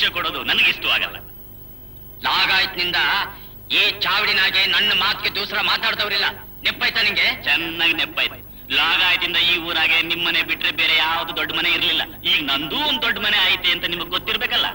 ಶಿಕ್ಷೆ ಕೊಡೋದು ನನಗೆ ಆಗಲ್ಲ. ಲಾಗಾಯ್ತಿನಿಂದ ಈ ಚಾವಡಿನಾಗೆ ನನ್ನ ಮಾತಿಗೆ ದೂಸರ ಮಾತಾಡ್ತವ್ರಿಲ್ಲ ನೆಪ್ಪಾಯ್ತಾ ನಿಂಗೆ? ಚೆನ್ನಾಗಿ ನೆಪ್ಪಾಯ್ತು. ಲಾಗಾಯ್ತಿಂದ ಈ ಊರಾಗೆ ನಿಮ್ಮನೆ ಬಿಟ್ರೆ ಬೇರೆ ಯಾವ್ದು ದೊಡ್ಡ ಮನೆ ಇರ್ಲಿಲ್ಲ. ಈಗ ನಂದೂ ಒಂದ್ ದೊಡ್ಡ ಮನೆ ಐತೆ ಅಂತ ನಿಮಗ್ ಗೊತ್ತಿರ್ಬೇಕಲ್ಲ?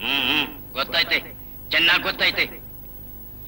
ಹ್ಮ್ ಹ್ಮ್. ಗೊತ್ತೈತೆ ಚೆನ್ನಾಗ್ ಗೊತ್ತಾಯ್ತೆ.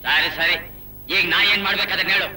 ಸರಿ ಸರಿ. ಈಗ ನಾ ಏನ್ ಮಾಡ್ಬೇಕಾದ್ರೆ ಹೇಳು.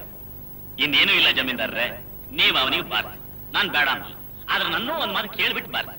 ಇನ್ನೇನು ಇಲ್ಲ ಜಮೀನ್ದಾರ್ರೆ. ನೀವ್ ಅವನಿಗೆ ಬಾರ್ದು. ನಾನ್ ಬೇಡ ಅನ್ನಲ್ಲ ಆದ್ರೆ ನನ್ನೂ ಒಂದ್ ಮಾತು ಕೇಳ್ಬಿಟ್ಟು ಬಾರ್ಸಿ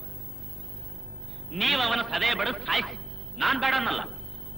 ನೀವ್ ಅವನ ಸದೇ ಬಡ ಸಾಯಿಸಿ. ನಾನ್ ಬೇಡನಲ್ಲ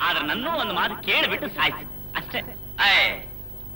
ಆದ್ರೆ ನನ್ನೂ ಒಂದು ಮಾತು ಕೇಳಿಬಿಟ್ಟು ಸಾಯಿಸಿ. ಅಷ್ಟೇ.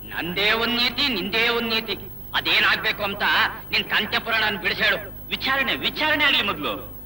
ನಂದೇ ಒಂದ್ ನೀತಿ ನಿಂದೇ ಒಂದ್ ನೀತಿ ಅದೇನಾಗ್ಬೇಕು ಅಂತ ನಿನ್ ಕಂಠ ಪುರಾಣ ಬಿಡಿಸೇಳು ವಿಚಾರಣೆ ವಿಚಾರಣೆ ಆಗ್ಲಿ ಮೊದ್ಲು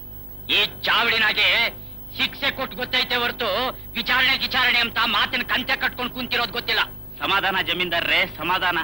ಈ ಚಾವಡಿನಾಗೆ ಶಿಕ್ಷೆ ಕೊಟ್ಟು ಗೊತ್ತೈತೆ ಹೊರತು ವಿಚಾರಣೆ ವಿಚಾರಣೆ ಅಂತ ಮಾತಿನ ಕಂತೆ ಕಟ್ಕೊಂಡು ಕುಂತಿರೋದು ಗೊತ್ತಿಲ್ಲ. ಸಮಾಧಾನ ಜಮೀನ್ದಾರ್ರೆ, ಸಮಾಧಾನ.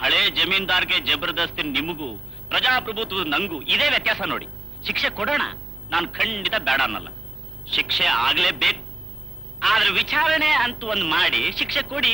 ಹಳೆ ಜಮೀನ್ದಾರ್ಗೆ ಜಬರ್ದಸ್ತಿ ನಿಮಗೂ, ಪ್ರಜಾಪ್ರಭುತ್ವದ ನಂಗೂ ಇದೇ ವ್ಯತ್ಯಾಸ ನೋಡಿ. ಶಿಕ್ಷೆ ಕೊಡೋಣ. ನಾನು ಖಂಡಿತ ಬೇಡ ಅನ್ನಲ್ಲ. ಶಿಕ್ಷೆ ಆಗ್ಲೇಬೇಕು. ಆದ್ರೆ ವಿಚಾರಣೆ ಅಂತ ಒಂದು ಮಾಡಿ ಶಿಕ್ಷೆ ಕೊಡಿ.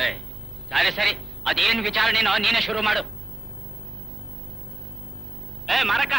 ಏ, ಸರಿ ಸರಿ. ಅದೇನ್ ವಿಚಾರಣೆನೋ ನೀನೇ ಶುರು ಮಾಡು. ಏ ಮರಕ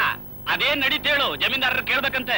ಅದೇನ್ ನಡೀತೇಳು ಜಮೀನ್ದಾರರು ಕೇಳ್ಬೇಕಂತೆ.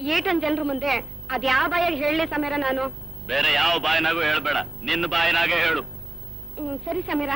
ಏಟನ್ ಜನರ ಮುಂದೆ ಅದ್ ಯಾವ ಬಾಯಾಗ ಹೇಳಲಿ ಸಮೀರ ನಾನು? ಬೇರೆ ಯಾವ ಬಾಯಿನಾಗೂ ಹೇಳ್ಬೇಡ. ನಿನ್ನ ಬಾಯಿನಾಗೆ ಹೇಳು. ಹ್ಮ್, ಸರಿ ಸಮೀರ.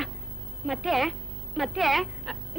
ಮತ್ತೆ? ಮತ್ತೆ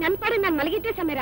ನನ್ ಪಾಡಿ ನಾನ್ ಮಲಗಿದ್ದೆ ಸಮೀರ.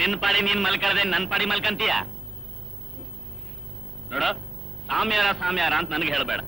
ನಿನ್ ಪಾಡಿ ನೀನ್ ಮಲ್ಕಳದೆ ನನ್ ಪಾಡಿ ಮಲ್ಕಂತೀಯ? ನೋಡು ಸಾಮ್ಯಾರ ಸಾಮ್ಯಾರ ಅಂತ ನನ್ಗೆ ಹೇಳಬೇಡ.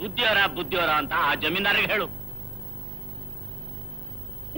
ಬುದ್ಧಿಯವರ ಬುದ್ಧಿಯವರ ಅಂತ ಆ ಜಮೀನ್ದಾರಿಗೆ ಹೇಳು.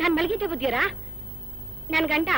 ನಾನ್ ಮಲಗಿದ್ದೆ ಬುದ್ಧಿಯರ? ನನ್ ಗಂಡ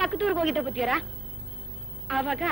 ಪಕ್ಕದೂರ್ಗ್ ಹೋಗಿದ್ದೆ ಬುದ್ಧಿಯರ? ಆವಾಗ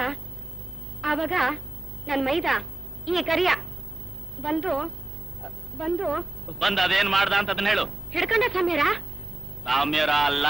ಆವಾಗ ನನ್ ಮೈದ ಈ ಕರಿಯ ಬಂದು ಬಂದು ಬಂದ್ ಅದೇನ್ ಮಾಡ್ದ ಅಂತ ಅದನ್ನ ಹೇಳು. ಹಿಡ್ಕೊಂಡ ಸಮೀರ. ಸಾಮ್ಯರ ಅಲ್ಲ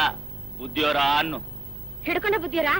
ಬುದ್ಧಿಯವರ ಅನ್ನು. ಹಿಡ್ಕೊಂಡ ಬುದ್ಧಿಯರ?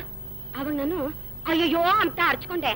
ಅವಾಗ ನಾನು ಅಯ್ಯಯ್ಯೋ ಅಂತ ಅರ್ಚ್ಕೊಂಡೆ.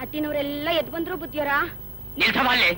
ಅತ್ತಿನವರೆಲ್ಲ ಎದ್ ಬಂದ್ರು ಬುದ್ಧಿಯರ? ನಿಲ್ಸಮಲ್ಲಿ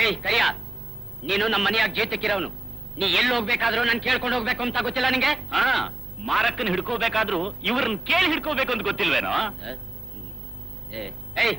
ಏಯ್ ಕರಿಯ. ನೀನು ನಮ್ಮ ಮನೆಯಾಗ ಜೇತಕ್ಕಿರೋನು. ನೀ ಎಲ್ಲಿ ಹೋಗ್ಬೇಕಾದ್ರೂ ನಾನು ಕೇಳ್ಕೊಂಡು ಹೋಗ್ಬೇಕು ಅಂತ ಗೊತ್ತಿಲ್ಲ ನಿಂಗೆ? ಹಾ ಮಾರಕ್ಕನ್ ಹಿಡ್ಕೋಬೇಕಾದ್ರೂ ಇವ್ರನ್ನ ಕೇಳಿ ಹಿಡ್ಕೋಬೇಕು ಅಂತ ಗೊತ್ತಿಲ್ವೇನೋ? ಏ, ಏಯ್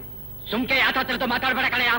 ಸುಮ್ಕೆ ಯಾತ ಹತ್ರದ್ದು ಮಾತಾಡ್ಬೇಡ ಕಣಯ್ಯ.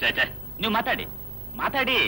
ಛೇ ನೀವ್ ನೀವು ಮಾತಾಡಿ. ಮಾತಾಡಿ.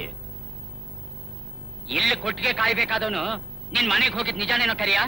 ಇಲ್ಲಿ ಕೊಟ್ಟಿಗೆ ಕಾಯ್ಬೇಕಾದವನು ನಿನ್ ಮನೆಗೆ ಹೋಗಿದ್ ನಿಜಾನೇನೋ ಕರಿಯ?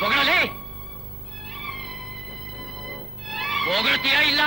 ಹೊಗಳಲೇ! ಹೊಗಳ್ತೀಯ ಇಲ್ಲ?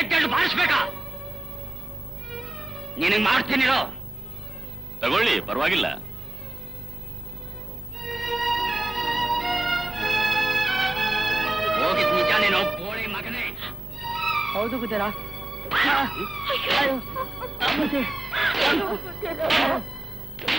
ಎದ್ದೆಳ್ಳು ಬಾರಿಸ್ಬೇಕಾ? ನಿನಗ್ ಮಾಡ್ತೀನಿರೋ? ತಗೊಳ್ಳಿ ಪರವಾಗಿಲ್ಲ. ಹೋಗಿದ್ ನಿಜಾನೇನೋ ಬೋಳಿ ಮಗನೇ. ಹೌದು ಗುಜರ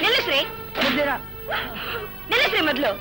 ನಿಲ್ಲಿಸ್ರಿ ನಿಲ್ಲಿಸ್ರಿ ಮೊದ್ಲು.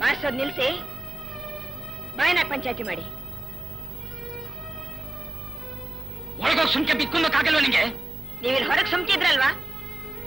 ಬಾರ್ಸೋದ್ ನಿಲ್ಸಿ. ಬಾಯ್ನಾಗ್ ಪಂಚಾಯತಿ ಮಾಡಿ. ಒಳಗೋಗಿ ಸುಮ್ಕೆ ಬಿತ್ಕೊಂಡಕ್ಕಾಗಲ್ವ ನಿಂಗೆ? ನೀವಿಲ್ಲಿ ಹೊರಗ್ ಸುಮ್ಕೆ ಇದ್ರಲ್ವಾ?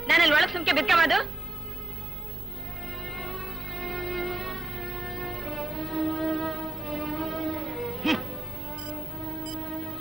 ನಾನಲ್ಲಿ ಒಳಗ್ ಸುಮ್ಕೆ ಬಿತ್ಕೊಂಬೋದು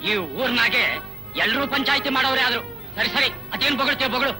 ಈ ಊರ್ನಾಗೆ ಎಲ್ರೂ ಪಂಚಾಯತಿ ಮಾಡೋರೇ ಆದ್ರು. ಸರಿ ಸರಿ ಅದೇನ್ ಬೊಗಳ್ತೀಯ ಬೊಗಳು.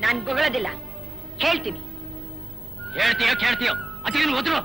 ನಾನ್ ಬೊಗಳೋದಿಲ್ಲ. ಹೇಳ್ತೀನಿ. ಹೇಳ್ತೀಯೋ ಕೇಳ್ತೀಯೋ? ಅದೇನು ಹೋದ್ರು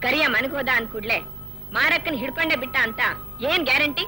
ಕರಿಯ ಮನಗೋದ ಅಂದ್ ಕೂಡ್ಲೆ ಮಾರಕ್ಕನ್ ಹಿಡ್ಕೊಂಡೆ ಬಿಟ್ಟ ಅಂತ ಏನ್ ಗ್ಯಾರಂಟಿ?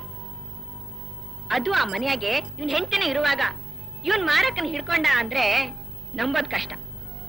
ಅದು ಆ ಮನೆಯಾಗೆ ಇವ್ನ್ ಹೆಂಡತಿನ ಇರುವಾಗ ಇವನ್ ಮಾರಕ್ಕನ್ ಹಿಡ್ಕೊಂಡ ಅಂದ್ರೆ ನಂಬೋದ್ ಕಷ್ಟ.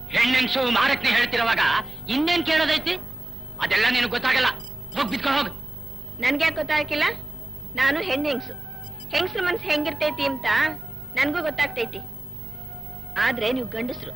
ಹೆಣ್ಣೆನ್ಸು ಮಾರಕ್ನೆ ಹೇಳ್ತಿರುವಾಗ ಇನ್ನೇನ್ ಕೇಳೋದೈತಿ? ಅದೆಲ್ಲ ನೀನು ಗೊತ್ತಾಗಲ್ಲ. ಹೋಗ್ ಬಿತ್ಕೊಂಡು ಹೋಗ್. ನನ್ಗೆ ಗೊತ್ತಾಗಿಲ್ಲ ನಾನು ಹೆಣ್ಣು ಹೆಂಗ್ಸು ಹೆಂಗ್ಸ್ರ ಮನ್ಸು ಹೆಂಗಿರ್ತೈತಿ ಅಂತ ನನ್ಗೂ ಗೊತ್ತಾಗ್ತೈತಿ. ಆದ್ರೆ ನೀವು ಗಂಡಸ್ರು.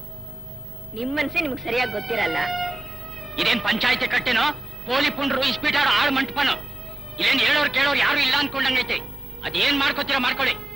ನಿಮ್ ಮನ್ಸೇ ನಿಮ್ಗೆ ಸರಿಯಾಗಿ ಗೊತ್ತಿರಲ್ಲ. ಇದೇನ್ ಪಂಚಾಯತಿ ಕಟ್ಟೆನೋ? ಪೋಲಿ ಪುಂಡ್ರು ಇಸ್ಪೀಟಾರು ಆಳು ಮಂಟಪನೋ? ಇಲ್ಲೇನ್ ಹೇಳೋರು ಕೇಳೋರು ಯಾರು ಇಲ್ಲ ಅನ್ಕೊಂಡಂಗೈತೆ. ಅದೇನ್ ಮಾಡ್ಕೋತೀರ ಮಾಡ್ಕೊಳ್ಳಿ.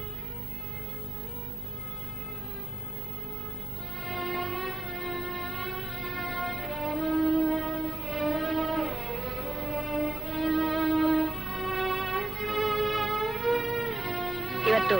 ಇವತ್ತು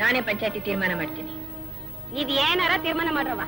ನಾನೇ ಪಂಚಾಯತಿ ತೀರ್ಮಾನ ಮಾಡ್ತೀನಿ. ನೀವ್ ಏನಾರ ತೀರ್ಮಾನ ಮಾಡ್ರವ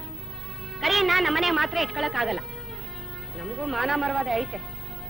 ಕರಿಯನ್ನ ನಮ್ಮನೆ ಮಾತ್ರ ಇಟ್ಕೊಳಕ್ ಆಗಲ್ಲ ನಮಗೂ ಮಾನ ಮರವಾದ ಐತೆ.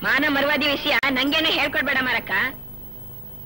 ಮಾನ ಮರವಾದಿ ವಿಷಯ ನಂಗೇನೆ ಹೇಳ್ಕೊಡ್ಬೇಡ ಮರಕ್ಕ.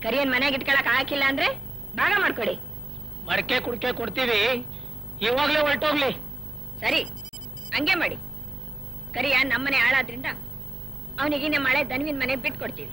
ಕರಿಯನ್ ಮನೆಗೆ ಇಟ್ಕೊಳಕ್ ಹಾಕಿಲ್ಲ ಅಂದ್ರೆ ಭಾಗ ಮಾಡ್ಕೊಡಿ. ಮಡಕೆ ಕುಡ್ಕೆ ಕೊಡ್ತೀವಿ. ಇವಾಗ್ಲೇ ಹೊರಟೋಗ್ಲಿ. ಸರಿ ಹಂಗೆ ಮಾಡಿ. ಕರಿಯ ನಮ್ಮನೆ ಹಾಳಾದ್ರಿಂದ ಅವನಿಗಿನ್ನ ಮಳೆ ದನ್ವಿನ ಮನೆ ಬಿಟ್ಕೊಡ್ತೀವಿ.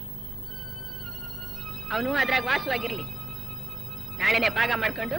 ಅವನು ಅದ್ರಾಗ ವಾಸವಾಗಿರ್ಲಿ. ನಾಳೆನೆ ಭಾಗ ಮಾಡ್ಕೊಂಡು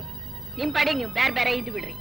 ನಿಮ್ ಪಾಡಿಗೆ ನೀವು ಬೇರೆ ಬೇರೆ ಇದ್ದು ಬಿಡ್ರಿ.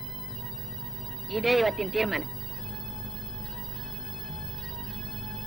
ಇದೇ ಇವತ್ತಿನ ತೀರ್ಮಾನ.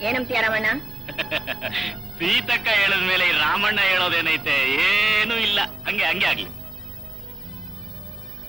ಏನಂತೀಯ ರಾಮಣ್ಣ? ಸೀತಕ್ಕ ಹೇಳದ ಮೇಲೆ ಈ ರಾಮಣ್ಣ ಹೇಳೋದೇನೈತೆ ಏನೂ ಇಲ್ಲ. ಹಂಗೆ ಹಂಗೆ ಆಗ್ಲಿ.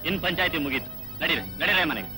ಇನ್ ಪಂಚಾಯತಿ ಮುಗೀತು. ನಡೀರಿ ನಡೀರಿ ಮನೆಗೆ.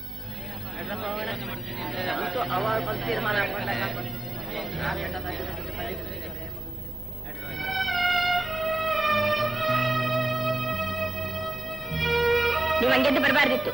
ನೀವ್ ಹಂಗೆದ್ದು ಬರಬಾರ್ದಿತ್ತು.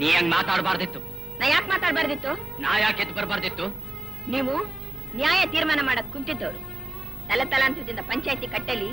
ನೀ ಹಂಗ್ ಮಾತಾಡಬಾರ್ದಿತ್ತು. ನಾ ಯಾಕೆ ಮಾತಾಡಬಾರ್ದಿತ್ತು? ನಾ ಯಾಕೆ ಎದ್ದು ಬರಬಾರ್ದಿತ್ತು? ನೀವು ನ್ಯಾಯ ತೀರ್ಮಾನ ಮಾಡಕ್ ಕುಂತಿದ್ದವ್ರು. ತಲ ತಲಾಂತರದಿಂದ ಪಂಚಾಯತಿ ಕಟ್ಟಲಿ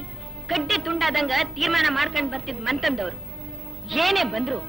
ಕಡ್ಡಿ ತುಂಡಾದಂಗ ತೀರ್ಮಾನ ಮಾಡ್ಕೊಂಡ್ ಬರ್ತಿದ್ ಮಂತಂದವ್ರು. ಏನೇ ಬಂದ್ರು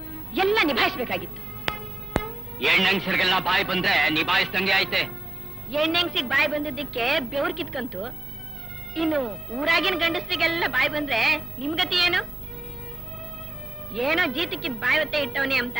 ಎಲ್ಲ ನಿಭಾಯಿಸ್ಬೇಕಾಗಿತ್ತು. ಹೆಣ್ಣಂಗ್ಸರಿಗೆಲ್ಲ ಬಾಯಿ ಬಂದ್ರೆ ನಿಭಾಯಿಸ್ದಂಗೆ ಆಯ್ತೆ. ಎಣ್ಣೆಂಗ್ಸಿಗ್ ಬಾಯಿ ಬಂದಿದ್ದಕ್ಕೆ ಬೆವ್ರು ಕಿತ್ಕಂತು. ಇನ್ನು ಊರಾಗಿನ ಗಂಡಸ್ರಿಗೆಲ್ಲ ಬಾಯಿ ಬಂದ್ರೆ ನಿಮ್ಗತಿ ಏನು? ಏನೋ ಜೀತಕ್ಕಿದ್ ಬಾಯಿ ಒತ್ತೆ ಇಟ್ಟವನೆ ಅಂತ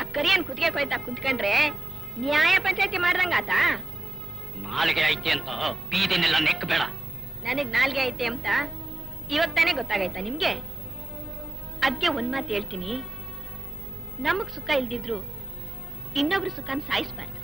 ಆ ಕರಿಯನ್ ಕುತ್ತಿಗೆ ಕೊಯ್ತಾ ಕುತ್ಕಂಡ್ರೆ ನ್ಯಾಯ ಪಂಚಾಯತಿ ಮಾಡ್ದಂಗಾತ ನಾಲ್ಗೆ ಐತೆ ಅಂತ ಬೀದಿನೆಲ್ಲ ನೆಕ್ ಬೇಡ. ನನಗ್ ನಾಲ್ಗೆ ಐತೆ ಅಂತ? ಇವತ್ ತಾನೇ ಗೊತ್ತಾಗೈತ ನಿಮ್ಗೆ? ಅದ್ಕೆ ಒಂದ್ ಮಾತು ಹೇಳ್ತೀನಿ. ನಮಗ್ ಸುಖ ಇಲ್ದಿದ್ರು ಇನ್ನೊಬ್ರು ಸುಖನ್ ಸಾಯಿಸ್ಬಾರ್ದು.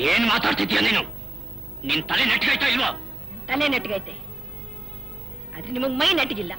ಏನ್ ಮಾತಾಡ್ತಿದ್ಯಾ ನೀನು? ನಿನ್ ತಲೆ ನೆಟ್ಗೈತ ಇಲ್ವಾ? ತಲೆ ನೆಟ್ಗೈತೆ ಆದ್ರೆ ನಿಮಗ್ ಮೈ ನೆಟ್ಗಿಲ್ಲ.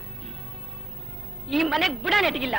ಈ ಮನೆಗ್ ಬುಡ ನೆಟಗಿಲ್ಲ.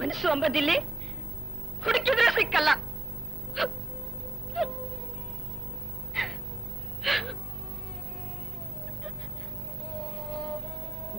ಮನಸ್ಸು ಅಂಬದಿಲ್ಲಿ ಹುಡುಕಿದ್ರೆ ಸಿಕ್ಕಲ್ಲ.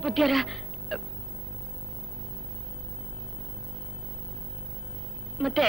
ಬುದ್ಧಿಯರ, ಮತ್ತೆ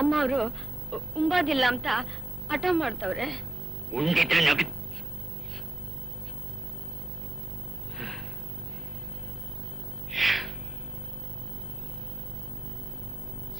ಅಮ್ಮ ಅವರು ಉಂಬೋದಿಲ್ಲ ಅಂತ ಹಠ ಮಾಡ್ತವ್ರೆ. ಉಂಡಿದ್ರೆ ನಗಿ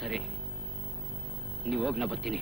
ಸರಿ, ನೀವು ಹೋಗ್ ನಾ ಬರ್ತೀನಿ.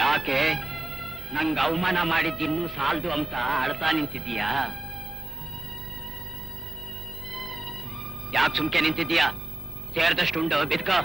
ಯಾಕೆ? ನಂಗ ಅವಮಾನ ಮಾಡಿದ್ದಿನ್ನೂ ಸಾಲದು ಅಂತ ಅಳ್ತಾ ನಿಂತಿದ್ದೀಯಾ? ಯಾಕೆ ಸುಮ್ಕೆ ನಿಂತಿದ್ದೀಯಾ? ಸೇರಿದಷ್ಟುಂಡು ಬಿದ್ಕೋ.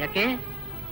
ಯಾಕೆ?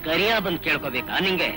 ಕರಿಯ ಬಂದ್ ಕೇಳ್ಕೋಬೇಕಾ ನಿಂಗೆ?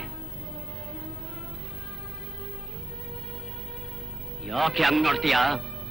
ಯಾಕೆ ಹಂಗ್ ನೋಡ್ತೀಯ?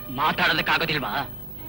ಮಾತಾಡೋದಕ್ಕಾಗೋದಿಲ್ವಾ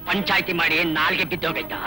ಪಂಚಾಯತಿ ಮಾಡಿ ನಾಲ್ಗೆ ಬಿದ್ದೋಗೈತಾ?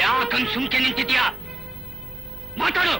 ಯಾಕಂಗ್ ಸುಮ್ಕೆ ನಿಂತಿದ್ಯಾ ಮಾತಾಡು!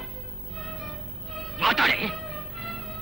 ಮಾತಾಡಿ!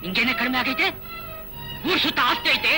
ನಿಂಗೇನೆ ಕಡಿಮೆ ಆಗೈತೆ? ಊರ್ ಸುತ್ತ ಆಸ್ತಿ ಐತೆ?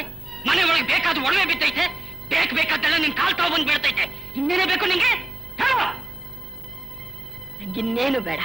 ಮನೆ ಒಳಗೆ ಬೇಕಾದ ಒಡವೆ ಬಿದ್ದೈತೆ? ಬೇಕ್ ಬೇಕಾದ್ದೆಲ್ಲ ನಿನ್ ಕಾಲ್ ತಾವ್ ಬಂದ್ ಬೀಳ್ತೈತೆ ಇನ್ನೇನೇ ಬೇಕು ನಿಂಗೆ? ನಂಗಿನ್ನೇನು ಬೇಡ.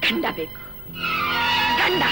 ಗಂಡ ಬೇಕು. ಗಂಡ.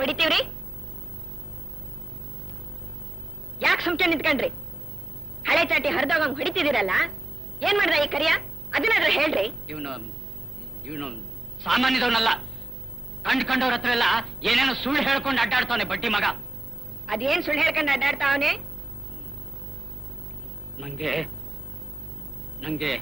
ಬಡಿತೀವ್ರಿ? ಯಾಕೆ ಸುಮ್ಕೆ ನಿಂತ್ಕೊಂಡ್ರಿ? ಹಳೆ ಚಾಟಿ ಹರಿದೋಗಂಗ್ ಹೊಡಿತಿದ್ದೀರಲ್ಲ? ಏನ್ ಮಾಡ್ದ ಈ ಕರಿಯ? ಅದನ್ನಾದ್ರೂ ಹೇಳ್ರಿ. ಇವನು ಇವನು ಸಾಮಾನ್ಯದವನಲ್ಲ. ಕಂಡ್ ಕಂಡವ್ರ ಹತ್ರ ಎಲ್ಲ ಏನೇನೋ ಸುಳ್ಳು ಹೇಳ್ಕೊಂಡು ಅಡ್ಡಾಡ್ತಾವನೆ ಬಡ್ಡಿ ಮಗ. ಅದೇನ್ ಸುಳ್ಳು ಹೇಳ್ಕೊಂಡು ಅಡ್ಡಾಡ್ತಾವನೆ ನಂಗೆ ನಂಗೆ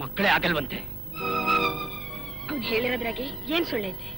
ಮಕ್ಕಳೇ ಆಗಲ್ವಂತೆ. ಅವನು ಹೇಳಿರೋದ್ರಾಗೆ ಏನ್ ಸುಳ್ಳೈತೆ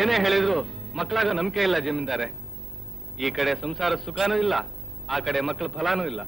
ನೀವೇನೇ ಹೇಳಿದ್ರು ಮಕ್ಕಳಾಗ ನಂಬಿಕೆ ಇಲ್ಲ ಜಮೀನ್ದಾರೆ. ಈ ಕಡೆ ಸಂಸಾರ ಸುಖನೂ ಇಲ್ಲ ಆ ಕಡೆ ಮಕ್ಕಳ ಫಲಾನೂ ಇಲ್ಲ.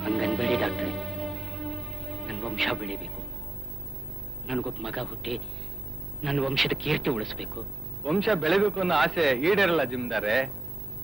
ಹಂಗನ್ಬೇಡಿ ಡಾಕ್ಟ್ರೆ ನನ್ನ ವಂಶ ಬೆಳಿಬೇಕು. ನನಗೊಬ್ಬ ಮಗ ಹುಟ್ಟಿ ನನ್ನ ವಂಶದ ಕೀರ್ತಿ ಉಳಿಸ್ಬೇಕು. ವಂಶ ಬೆಳಿಬೇಕು ಅನ್ನೋ ಆಸೆ ಈಡೇರಲ್ಲ ಜಿಮ್ದಾರೆ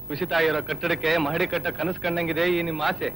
ಕುಸಿತ ಇರೋ ಕಟ್ಟಡಕ್ಕೆ ಮಹಡಿ ಕಟ್ಟ ಕನಸು ಕಂಡಂಗಿದೆ ಈ ನಿಮ್ಮ ಆಸೆ.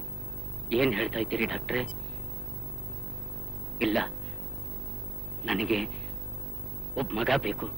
ಏನ್ ಹೇಳ್ತಾ ಇದ್ದೀರಿ ಡಾಕ್ಟ್ರೆ? ಇಲ್ಲ ನನಗೆ ಒಬ್ಬ ಮಗ ಬೇಕು.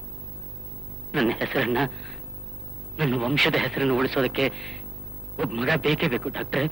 ನನ್ನ ಹೆಸರನ್ನ, ನನ್ನ ವಂಶದ ಹೆಸರನ್ನು ಉಳಿಸೋದಕ್ಕೆ ಒಬ್ಬ ಮಗ ಬೇಕೇ ಬೇಕು, ಡಾಕ್ಟ್ರೆ.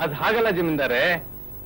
ಅದ್ ಹಾಗಲ್ಲ ಜಮೀನ್ದಾರೆ.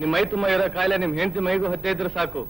ನಿಮ್ ಮೈ ತುಂಬ ಇರೋ ಕಾಯಿಲೆ, ನಿಮ್ ಹೆಂಡತಿ ಮೈಗೂ ಹತ್ತೆ ಇದ್ರೆ ಸಾಕು.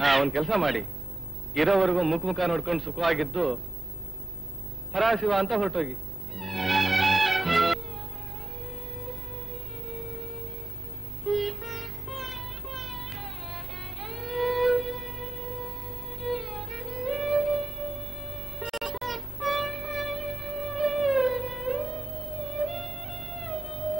ಹಾ ಒಂದ್ ಕೆಲಸ ಮಾಡಿ. ಇರೋವರೆಗೂ ಮುಖ ಮುಖ ನೋಡ್ಕೊಂಡು ಸುಖವಾಗಿದ್ದು, ಹರಾಶಿವ ಅಂತ ಹೊರಟೋಗಿ.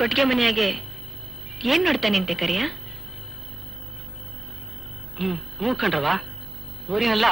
ಕೊಟ್ಟಿಗೆ ಮನೆಯಾಗೆ ಏನ್ ನೋಡ್ತಾ ನಿಂತೆ ಕರಿಯ? ಹ್ಮ್ ಹ್ಞೂ ಕಣ್ರವ ಊರಿನೆಲ್ಲ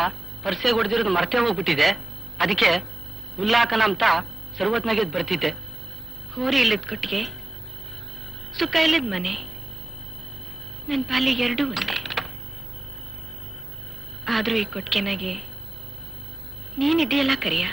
ಪರ್ಸೆ ಹೊಡೆದಿರೋದು ಮರ್ತೇ ಹೋಗ್ಬಿಟ್ಟಿದೆ. ಅದಕ್ಕೆ ಉಲ್ಲಾಕನ ಅಂತ ಸರ್ವತ್ನಾಗೆ ಬರ್ತಿದ್ದೆ. ಊರಿ ಇಲ್ಲದ ಕೊಟ್ಟಿಗೆ ಸುಖ ಇಲ್ಲದ ಮನೆ ನನ್ ಪಾಲಿಗೆ ಎರಡೂ ಒಂದೇ. ಆದ್ರೂ ಈ ಕೊಟ್ಟಿಗೆನಾಗೆ ನೀನಿದೆಯಲ್ಲ ಕರಿಯ?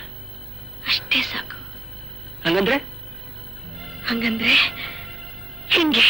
ಅಷ್ಟೇ ಸಾಕು. ಹಂಗಂದ್ರೆ? ಹಂಗಂದ್ರೆ ಹಿಂಗೆ?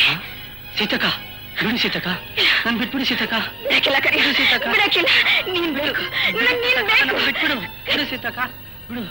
ಸೀತಕ ಬಿಡು ಸೀತಕ. ನನ್ ಬಿಟ್ಬಿಡು ಸೀತಕ. ಬಿಡು ಸೀತಕ. ನೀನ್ ಬಿಡು. ಬಿಡು ಸೀತಕ ಬಿಡು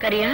ಕರಿಯ?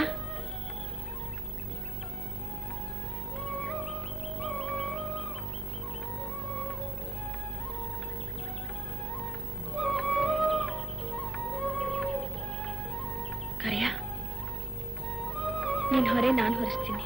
ನಿನ್ ಹೊರೆ ನಾನು ಹೊರಿಸ್ತೀನಿ.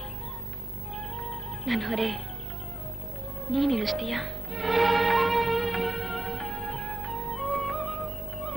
ನನ್ನ ಹೊರೆ ನೀನ್ ಇಳಿಸ್ತೀಯ?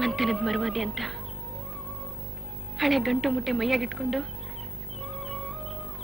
ಮಂತನದ ಮರುವಾದೆ ಅಂತ. ಗಂಟು ಮುಟ್ಟೆ ಮೈಯಾಗಿಟ್ಕೊಂಡು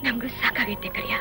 ನಮಗೂ ಸಾಕಾಗೈತೆ ಕರಿಯ.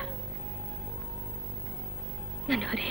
ನನ್ನ ಹೊರೆ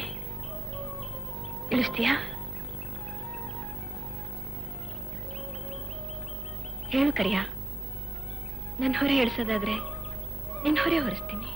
ಇಳಿಸ್ತೀಯಾ ಹೇಳು ಕರಿಯ. ನನ್ನ ಹೊರೆ ಇಳಿಸೋದಾದ್ರೆ ನಿನ್ ಹೊರೆ ಹೊರಿಸ್ತೀನಿ.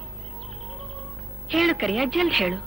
ಹೇಳು ಕರಿಯ, ಜಲ್ದ್ ಹೇಳು.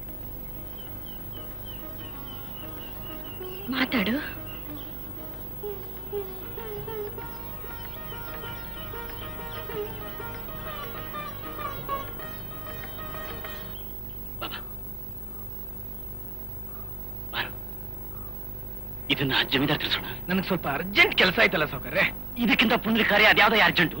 ಜಮೀದಾರ್ ತಿಳಿಸೋಣ. ನನಗೆ ಸ್ವಲ್ಪ ಅರ್ಜೆಂಟ್ ಕೆಲಸ ಆಯ್ತಲ್ಲ ಸೌಕರ್ಯ ಇದಕ್ಕಿಂತ ಪುಂದ್ರಿ ಕಾರ್ಯ ಅದ್ಯಾವುದೋ ಅರ್ಜೆಂಟು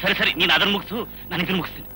ಸರಿ ಸರಿ ನೀನು ಅದನ್ನು ಮುಗಿಸು ನಾನು ಇದನ್ನ ಮುಗಿಸ್ತೀನಿ.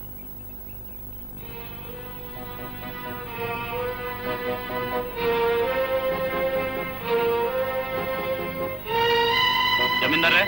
ಜಮೀನ್ದಾರ್ರೆ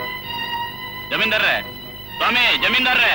ಜಮೀನ್ದಾರ್ರೆ ಸ್ವಾಮಿ ಜಮೀನ್ದಾರ್ರೆ.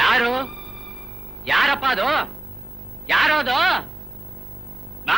ಯಾರು? ಯಾರಪ್ಪ ಅದು? ಯಾರೋದು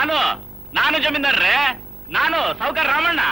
ನಾನು ನಾನು ಜಮೀನ್ದಾರ್ರೆ ನಾನು ಸಾವುಕಾರ ರಾಮಣ್ಣ.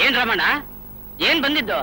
ಏನ್ ರಾಮಣ್ಣ? ಏನ್ ಬಂದಿದ್ದು?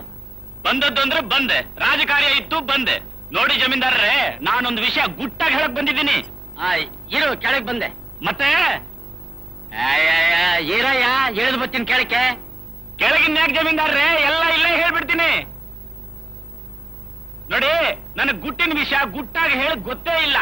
ಬಂದದ್ದು ಅಂದ್ರೆ ಬಂದೆ ರಾಜಕಾರ್ಯ ಇತ್ತು ಬಂದೆ. ನೋಡಿ ಜಮೀನ್ದಾರ್ರೆ ನಾನೊಂದು ವಿಷಯ ಗುಟ್ಟಾಗಿ ಹೇಳಕ್ ಬಂದಿದ್ದೀನಿ. ಇರು ಕೆಳಗ್ ಬಂದೆ. ಮತ್ತೆ? ಏರಯ್ಯ ಇಳಿದು ಬರ್ತೀನಿ ಕೆಳಕ್ಕೆ. ಕೆಳಗಿನ ಯಾಕೆ ಜಮೀನ್ದಾರ್ರೆ? ಎಲ್ಲ ಇಲ್ಲೇ ಹೇಳ್ಬಿಡ್ತೀನಿ. ನೋಡಿ ನನಗ್ ಗುಟ್ಟಿನ ವಿಷಯ ಗುಟ್ಟಾಗಿ ಹೇಳಕ್ ಗೊತ್ತೇ ಇಲ್ಲ.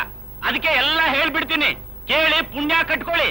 ಅದಕ್ಕೆ ಎಲ್ಲ ಹೇಳ್ಬಿಡ್ತೀನಿ. ಕೇಳಿ ಪುಣ್ಯ ಕಟ್ಕೊಳ್ಳಿ.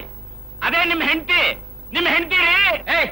ಅದೇ ನಿಮ್ ಹೆಂಡತಿ. ನಿಮ್ ಹೆಂಡತಿ ಏಯ್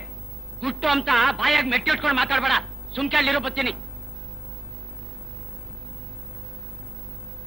ಗುಟ್ಟು ಅಂತ ಬಾಯಾಗ ಮೆಟ್ಟಿಟ್ಕೊಂಡು ಮಾತಾಡ್ಬೇಡ. ಸುಮ್ಕೆ ಅಲ್ಲಿರೋ ಬರ್ತೀನಿ.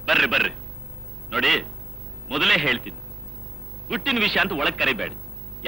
ಬರ್ರಿ ಬರ್ರಿ. ನೋಡಿ ಮೊದಲೇ ಹೇಳ್ತೀನಿ. ಗುಟ್ಟಿನ ವಿಷಯ ಅಂತ ಒಳಗ್ ಕರಿಬೇಡಿ.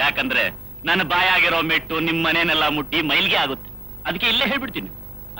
ಯಾಕಂದ್ರೆ ನನ್ನ ಬಾಯಾಗಿರೋ ಮೆಟ್ಟು ನಿಮ್ ಮನೇನೆಲ್ಲ ಮುಟ್ಟಿ ಮೈಲ್ಗೆ ಆಗುತ್ತೆ. ಅದಕ್ಕೆ ಇಲ್ಲೇ ಹೇಳ್ಬಿಡ್ತೀನಿ.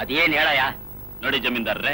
ಅದೇನ್ ಹೇಳಯ್ಯ? ನೋಡಿ ಜಮೀನ್ದಾರ್ರೆ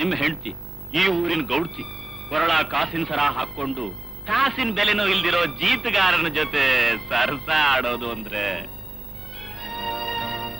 ನಿಮ್ ಹೆಂಡತಿ ಈ ಊರಿನ ಗೌಡ್ತಿ ಕೊರಳ ಕಾಸಿನ ಸರ ಹಾಕೊಂಡು ಕಾಸಿನ ಬೆಲೆನೂ ಇಲ್ದಿರೋ ಜೀತಗಾರನ ಜೊತೆ ಸರಸ ಆಡೋದು ಅಂದ್ರೆ.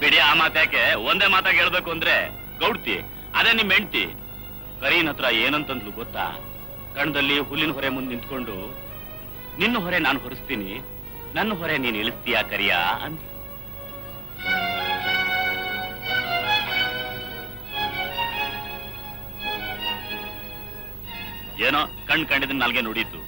ಬಿಡಿ, ಆ ಮಾತ್ಯಾಕೆ ಒಂದೇ ಮಾತಾಗ ಹೇಳ್ಬೇಕು ಅಂದ್ರೆ ಗೌಡ್ತಿ, ಅದೇ ನಿಮ್ ಹೆಂಡ್ತಿ. ಕರೀನ್ ಹತ್ರ ಏನಂತಂದ್ಲು ಗೊತ್ತಾ? ಕಣದಲ್ಲಿ ಹುಲ್ಲಿನ ಹೊರೆ ಮುಂದೆ ನಿಂತ್ಕೊಂಡು, ನಿನ್ನ ಹೊರೆ ನಾನು ಹೊರಿಸ್ತೀನಿ, ನನ್ನ ಹೊರೆ ನೀನ್ ಇಳಿಸ್ತೀಯಾ ಕರಿಯಾ? ಅಂದ್ ಏನೋ ಕಣ್ ಕಂಡಿದ್ ನಾಲ್ಗೆ ನುಡೀತು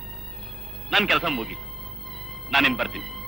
ನನ್ ಕೆಲಸ ಮುಗೀತು. ನಾನಿನ್ ಬರ್ತೀನಿ.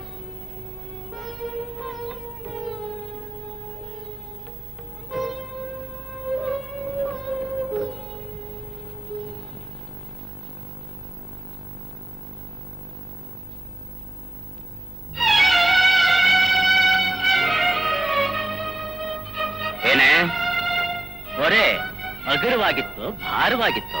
ಹಗುರವಾಗಿತ್ತು ಭಾರವಾಗಿತ್ತು?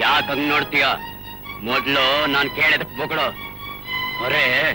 ಯಾಕಂಗ್ ನೋಡ್ತೀಯ? ಮೊದ್ಲು ನಾನ್ ಕೇಳಿದ ಬೊಗಳು. ಹೊರೆ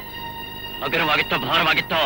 ಹಗುರವಾಗಿತ್ತೋ ಭಾರವಾಗಿತ್ತೋ?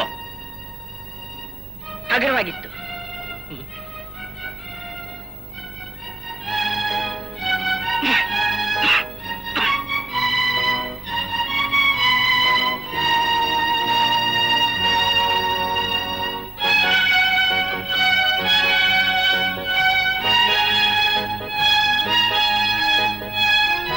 ಹಗರವಾಗಿತ್ತು.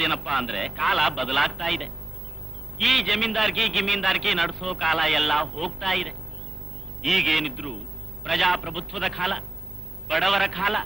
ಅನ್ಸೋದೇನಪ್ಪಾ ಅಂದ್ರೆ ಕಾಲ ಬದಲಾಗ್ತಾ ಇದೆ. ಈ ಜಮೀನ್ದಾರ್ಗಿ ಗಿಮೀನ್ದಾರ್ಗಿ ನಡೆಸೋ ಕಾಲ ಎಲ್ಲ ಹೋಗ್ತಾ ಇದೆ. ಈಗೇನಿದ್ರು ಪ್ರಜಾಪ್ರಭುತ್ವದ ಕಾಲ, ಬಡವರ ಕಾಲ,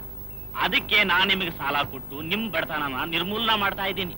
ಅದಕ್ಕೆ ನಾ ನಿಮಗೆ ಸಾಲ ಕೊಟ್ಟು ನಿಮ್ ಬಡತನನ ನಿರ್ಮೂಲನ ಮಾಡ್ತಾ ಇದ್ದೀನಿ.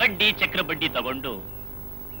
ಬಡ್ಡಿ, ಚಕ್ರ ಬಡ್ಡಿ ತಗೊಂಡು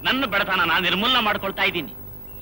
ನನ್ನ ಬಡತನನ ನಿರ್ಮೂಲನ ಮಾಡ್ಕೊಳ್ತಾ ಇದ್ದೀನಿ.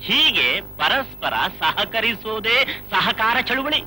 ಹೀಗೆ ಪರಸ್ಪರ ಸಹಕರಿಸೋದೇ ಸಹಕಾರ ಚಳುವಳಿ.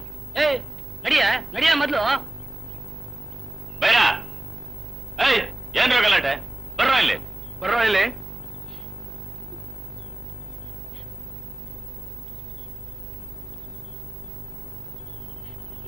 ಏ, ನಡಿಯ ನಡಿಯ ಮೊದ್ಲು ಬೇಡ ಏಯ್ ಏನ್ರ ಗಲಾಟೆ ಬರ್ರೋ ಇಲ್ಲಿ. ಬರ್ರೋ ಇಲ್ಲಿ.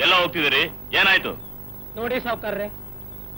ಎಲ್ಲ ಹೋಗ್ತಿದ್ದೀರಿ? ಏನಾಯ್ತು? ನೋಡಿ ಸಾವ್ಕಾರ್ರೆ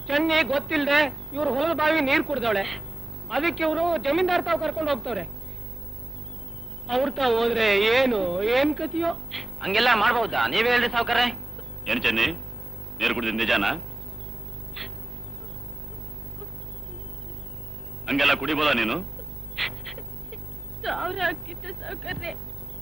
ಚೆನ್ನಿ ಗೊತ್ತಿಲ್ಲದೆ ಇವ್ರು ಹೊಲದ ಬಾವಿ ನೀರ್ ಕುಡ್ದವಳೆ. ಅದಕ್ಕೆ ಇವರು ಜಮೀನ್ದಾರ್ ತಾವ್ ಕರ್ಕೊಂಡು ಹೋಗ್ತವ್ರೆ. ಅವ್ರ ತಾವ್ ಹೋದ್ರೆ ಏನು ಏನ್ ಕತಿಯೋ ಹಂಗೆಲ್ಲ ಮಾಡ್ಬಹುದಾ? ನೀವೇ ಹೇಳ್ರಿ ಸಾವ್ಕಾರ್ರೆ. ಏನ್ ಚೆನ್ನಿ? ನೀರು ಕುಡಿದ ನಿಜಾನ? ಹಂಗೆಲ್ಲ ಕುಡಿಬೋದ ನೀನು? ಸಾವಿರ ಆಗ್ತಿತ್ತು ಸಾವ್ಕಾರ್ರೆ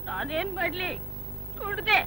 ನಾನೇನ್ ಮಾಡ್ಲಿ? ಕುಡ್ದೆ.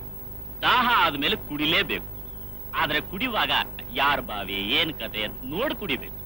ದಾಹ ಆದ್ಮೇಲೆ ಕುಡಿಲೇಬೇಕು. ಆದ್ರೆ ಕುಡಿಯುವಾಗ ಯಾರ ಬಾವಿ ಏನ್ ಕತೆ ಅಂತ ನೋಡ್ ಕುಡಿಬೇಕು.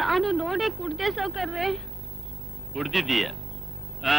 ನಾನು ನೋಡೇ ಕುಡ್ದೆ ಸಾವ್ಕಾರ್ರೆ ಕುಡ್ದಿದ್ದೀಯ? ಆ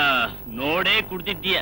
ನೋಡೇ ಕುಡ್ದಿದ್ದೀಯ.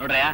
ನೋಡ್ರಯ್ಯ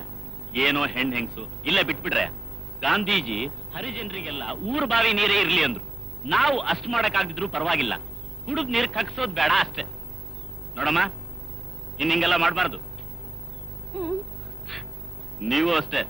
ಏನೋ ಹೆಣ್ ಹೆಂಗ್ಸು. ಇಲ್ಲ ಬಿಟ್ಬಿಡ್ರೆ ಗಾಂಧೀಜಿ ಹರಿಜನರಿಗೆಲ್ಲ ಊರ್ ಬಾವಿ ನೀರೇ ಇರ್ಲಿ ಅಂದ್ರು. ನಾವು ಅಷ್ಟ್ ಮಾಡಕ್ಕಾಗಿದ್ರು ಪರವಾಗಿಲ್ಲ. ಕುಡಿದ್ ನೀರ್ ಕಕ್ಸೋದ್ ಬೇಡ ಅಷ್ಟೇ. ನೋಡಮ್ಮ ಇನ್ ಹಿಂಗೆಲ್ಲ ಮಾಡಬಾರ್ದು. ನೀವು ಅಷ್ಟೇ.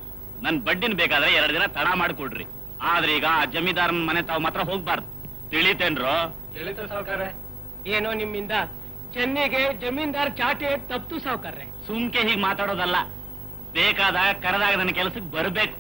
ನನ್ ಬಡ್ಡಿನ ಬೇಕಾದ್ರೆ ಎರಡು ದಿನ ತಡ ಮಾಡ್ಕೊಡ್ರಿ. ಆದ್ರೆ ಈಗ ಆ ಜಮೀದಾರನ ಮನೆ ತಾವ್ ಮಾತ್ರ ಹೋಗ್ಬಾರ್ದು. ತಿಳಿತೇನ್ರೋ? ತಿಳಿತ ಸಾವ್ಕಾರ ಏನೋ ನಿಮ್ಮಿಂದ ಚೆನ್ನಿಗೆ ಜಮೀನ್ದಾರ್ ಚಾಟಿ ತಪ್ಪು ಸಾವ್ಕಾರ್ರೆ. ಸುಮ್ಕೆ ಹೀಗ್ ಮಾತಾಡೋದಲ್ಲ. ಬೇಕಾದಾಗ ಕರೆದಾಗ ನನ್ನ ಕೆಲಸಕ್ಕೆ ಬರ್ಬೇಕು.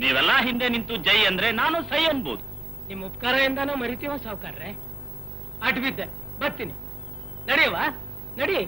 ನೀವೆಲ್ಲಾ ಹಿಂದೆ ನಿಂತು ಜೈ ಅಂದ್ರೆ ನಾನು ಸೈ ಅನ್ಬೋದು. ನಿಮ್ ನಾವು ಮರಿತೀವ ಸಾವ್ಕಾರ್ರೆ? ಅಟ್ ಬಿದ್ದೆ ಬರ್ತೀನಿ. ನಡೆಯವಾ ನಡಿ.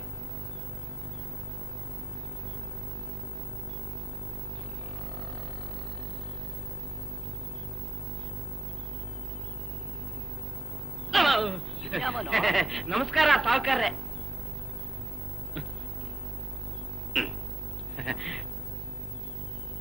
ನಮಸ್ಕಾರ ಸಾವ್ಕಾರ್ರೆ.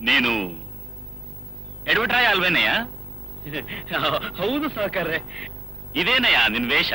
ನೀನು ಎಡ್ವಟ್ರಾಯ ಅಲ್ವೇನಯ್ಯ? ಹೌದು ಸಾವ್ಕಾರ್ರೆ ಇದೇನಯ್ಯ ನಿನ್ ವೇಷ?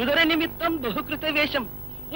ಉದರ ನಿಮಿತ್ತ ಬಹುಕೃತ ವೇಷಂ.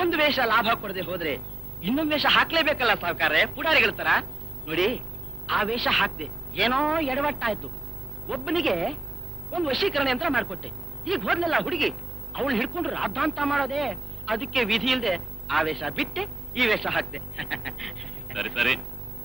ಒಂದು ವೇಷ ಲಾಭ ಕೊಡದೆ ಹೋದ್ರೆ ಇನ್ನೊಂದು ವೇಷ ಹಾಕ್ಲೇಬೇಕಲ್ಲ ಸಾವ್ಕಾರ್ರೆ? ಪುಡಾರಿಗಳ ತರ. ನೋಡಿ, ಆ ವೇಷ ಹಾಕ್ದೆ. ಏನೋ ಎಡವಟ್ಟಾಯ್ತು. ಒಬ್ಬನಿಗೆ ಒಂದು ವಶೀಕರಣ ಯಂತ್ರ ಮಾಡ್ಕೊಟ್ಟೆ. ಈಗ ಹೋದ್ಲಲ್ಲ ಹುಡುಗಿ ಅವಳು ಹಿಡ್ಕೊಂಡು ರಾದ್ದಾಂತ ಮಾಡೋದೇ ಅದಕ್ಕೆ ವಿಧಿ ಇಲ್ದೆ ಆ ವೇಷ ಬಿಟ್ಟೆ, ಈ ವೇಷ ಹಾಕ್ದೆ. ಸರಿ ಸರಿ.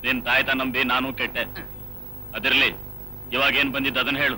ನಿನ್ ತಾಯ್ತ ನಂಬಿ ನಾನು ಕೆಟ್ಟೆ. ಅದಿರ್ಲಿ. ಇವಾಗ ಏನ್ ಬಂದಿದ್ದ ಅದನ್ನ ಹೇಳು.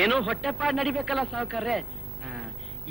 ಏನೋ ಹೊಟ್ಟೆಪಾಡ್ ನಡಿಬೇಕಲ್ಲ ಸಾವುಕಾರ್ರೆ.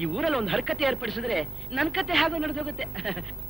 ಈ ಊರಲ್ಲಿ ಒಂದು ಹರಕತೆ ಏರ್ಪಡಿಸಿದ್ರೆ ನನ್ ಕತೆ ಹಾಗೂ ನಡೆದೋಗುತ್ತೆ.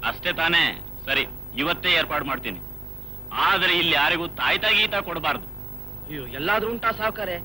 ಅಷ್ಟೇ ತಾನೇ. ಸರಿ ಇವತ್ತೇ ಏರ್ಪಾಡು ಮಾಡ್ತೀನಿ. ಆದ್ರೆ ಇಲ್ಲಿ ಯಾರಿಗೂ ತಾಯ್ತಾ ಗೀತ ಕೊಡಬಾರ್ದು. ಅಯ್ಯೋ ಎಲ್ಲಾದ್ರೂ ಉಂಟಾ ಸಾವುಕಾರೆ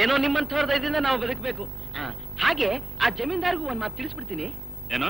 ಏನೋ ನಿಮ್ಮಂಥವ್ರ ಇದರಿಂದ ನಾವು ಬದುಕಬೇಕು. ಹಾಗೆ ಆ ಜಮೀನ್ದಾರ್ಗೂ ಒಂದ್ ಮಾತು ತಿಳಿಸ್ಬಿಡ್ತೀನಿ. ಏನು?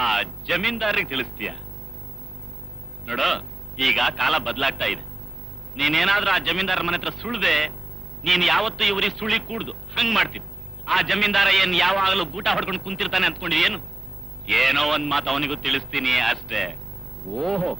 ಆ ಜಮೀನ್ದಾರಿಗೆ ತಿಳಿಸ್ತೀಯ? ನೋಡು ಈಗ ಕಾಲ ಬದಲಾಗ್ತಾ ಇದೆ. ನೀನೇನಾದ್ರೂ ಆ ಜಮೀನ್ದಾರ ಮನೆ ಹತ್ರ ಸುಳ್ದೆ ನೀನ್ ಯಾವತ್ತೂ ಇವ್ರಿಗೆ ಸುಳಿ ಕೂಡ್ದು. ಹಂಗ್ ಮಾಡ್ತಿದ್ ಆ ಜಮೀನ್ದಾರ ಏನ್ ಯಾವಾಗಲೂ ಗೂಟ ಹೊಡ್ಕೊಂಡು ಕುಂತಿರ್ತಾನೆ ಅಂದ್ಕೊಂಡಿದೇನು ಏನೋ? ಒಂದ್ ಮಾತು ಅವನಿಗೂ ತಿಳಿಸ್ತೀನಿ ಅಷ್ಟೇ. ಓಹೋ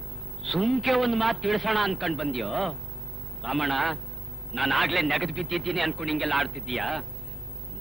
ಸುಮ್ಕೆ ಒಂದ್ ಮಾತು ತಿಳಿಸೋಣ ಅನ್ಕೊಂಡ್ ಬಂದ್ಯೋ? ರಾಮಣ್ಣ ನಾನು ಆಗ್ಲೇ ನೆಗದು ಬಿದ್ದಿದ್ದೀನಿ ಅನ್ಕೊಂಡು ಹಿಂಗೆಲ್ಲ ಆಡ್ತಿದ್ದೀಯಾ?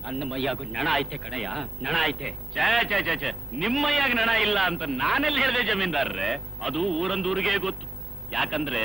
ನನ್ನ ಮೈಯಾಗು ನಣ ಐತೆ ಕಣಯ್ಯ ನಣ ಐತೆ. ಛೇ ಛೇ ಚೇ ನಿಮ್ಮ ಮೈಯಾಗ ನಣ ಇಲ್ಲ ಅಂತ ನಾನೆಲ್ಲಿ ಹೇಳಿದೆ ಜಮೀನ್ದಾರ್ರೆ? ಅದು ಊರಂದೂರಿಗೆ ಗೊತ್ತು. ಯಾಕಂದ್ರೆ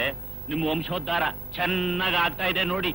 ನಿಮ್ಮ ವಂಶೋದ್ಧಾರ ಚೆನ್ನಾಗ್ ಆಗ್ತಾ ಇದೆ ನೋಡಿ.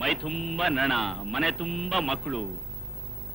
ಮೈ ತುಂಬಾ ನಣ, ಮನೆ ತುಂಬಾ ಮಕ್ಕಳು.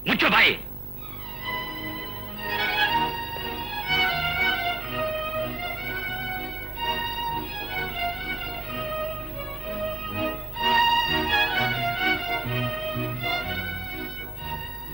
ಮುಚ್ಚು ಬಾಯಿ.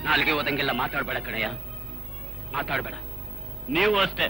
ನಾಲ್ಗೆ ಹೋದಂಗೆಲ್ಲ ಮಾತಾಡ್ಬೇಡ ಕಣಯ್ಯ. ಮಾತಾಡ್ಬೇಡ. ನೀವು ಅಷ್ಟೇ.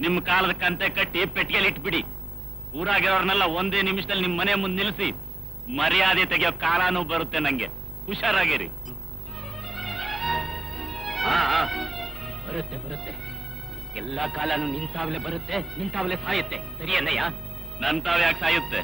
ನಿಮ್ ಕಾಲದ ಕಂತೆ ಕಟ್ಟಿ ಪೆಟ್ಟಿಗೆಲಿ ಇಟ್ಬಿಡಿ. ಊರಾಗಿರೋರ್ನೆಲ್ಲ ಒಂದೇ ನಿಮಿಷದಲ್ಲಿ ನಿಮ್ ಮನೆ ಮುಂದೆ ನಿಲ್ಸಿ ಮರ್ಯಾದೆ ತೆಗೆಯೋ ಕಾಲನೂ ಬರುತ್ತೆ ನಂಗೆ. ಹುಷಾರಾಗಿರಿ. ಬರುತ್ತೆ ಬರುತ್ತೆ. ಎಲ್ಲಾ ಕಾಲನು ನಿಂತಾವ್ಲೆ ಬರುತ್ತೆ ನಿಂತಾವ್ಲೆ ಸಾಯುತ್ತೆ. ಸರಿ ಅನ್ನಯ್ಯ ನಂತಾವ್ ತಾವ್ ಯಾಕೆ ಸಾಯುತ್ತೆ?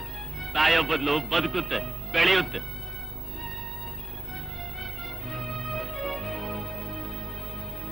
ಸಾಯೋ ಬದಲು ಬದುಕುತ್ತೆ, ಬೆಳೆಯುತ್ತೆ.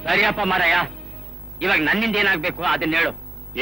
ಸರಿಯಪ್ಪ ಮಾರಾಯ, ಇವಾಗ ನನ್ನಿಂದ ಏನಾಗ್ಬೇಕು ಅದನ್ನ ಹೇಳು.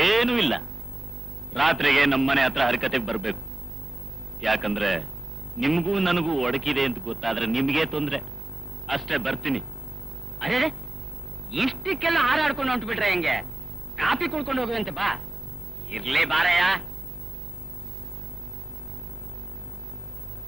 ಏನೂ ಇಲ್ಲ. ರಾತ್ರಿಗೆ ನಮ್ಮನೆ ಹತ್ರ ಹರಕತೆಗೆ ಬರ್ಬೇಕು. ಯಾಕಂದ್ರೆ ನಿಮ್ಗೂ ನನಗೂ ಒಡಕಿದೆ ಅಂತ ಗೊತ್ತಾದ್ರೆ ನಿಮ್ಗೆ ತೊಂದ್ರೆ. ಅಷ್ಟೇ ಬರ್ತೀನಿ. ಅದೇ ಇಷ್ಟಕ್ಕೆಲ್ಲ ಹಾರಾಡ್ಕೊಂಡು ಹೊಂಟ್ಬಿಟ್ರೆ ಹೆಂಗೆ? ಕಾಫಿ ಕುಡ್ಕೊಂಡು ಹೋಗುವಂತೆ ಬಾ. ಇರ್ಲಿ ಬಾರಯ್ಯ.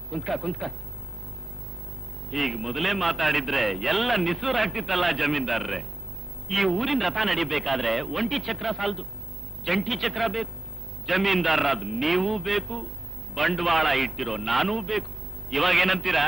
ಕುಂತ್ಕ ಕುಂತ್ಕ. ಈಗ ಮೊದಲೇ ಮಾತಾಡಿದ್ರೆ ಎಲ್ಲ ನಿಸೂರಾಗ್ತಿತ್ತಲ್ಲ ಜಮೀನ್ದಾರ್ರೆ. ಈ ಊರಿನ ರಥ ನಡಿಬೇಕಾದ್ರೆ ಒಂಟಿ ಚಕ್ರ ಸಾಲದು. ಜಂಟಿ ಚಕ್ರ ಬೇಕು. ಜಮೀನ್ದಾರರಾದ್ ನೀವು ಬೇಕು, ಬಂಡವಾಳ ಇಟ್ಟಿರೋ ನಾನೂ ಬೇಕು. ಇವಾಗ ಏನಂತೀರಾ?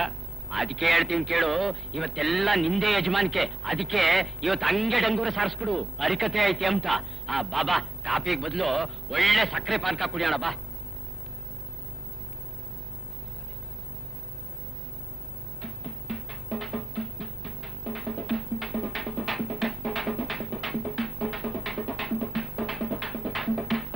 ಅದಕ್ಕೆ ಹೇಳ್ತೀನಿ ಕೇಳು, ಇವತ್ತೆಲ್ಲ ನಿಂದೆ ಯಜಮಾನಿಕೆ. ಅದಕ್ಕೆ ಇವತ್ತು ಹಂಗೆ ಡಂಗೂರ ಸಾರಿಸ್ಬಿಡು. ಅರಿಕತೆ ಐತಿ ಅಂತ. ಆ ಬಾಬಾ ಕಾಫಿಗೆ ಬದಲು ಒಳ್ಳೆ ಸಕ್ಕರೆ ಪಾನಕ ಕುಡಿಯೋಣ, ಬಾ.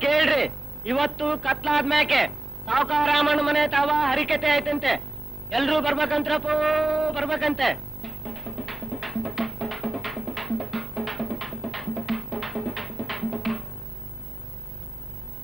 ಕೇಳ್ರಿ. ಇವತ್ತು ಕತ್ಲಾದ್ಮ್ಯಾಕೆ ಸಾವುಕಾರಾಮಣ್ಣ ಮನೆ ತಾವ ಹರಿಕತೆ ಆಯ್ತಂತೆ. ಎಲ್ರೂ ಬರ್ಬೇಕಂತ್ರಪ್ಪೋ ಬರ್ಬೇಕಂತೆ.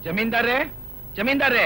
ಜಮೀನ್ದಾರೆ ಜಮೀನ್ದಾರೆ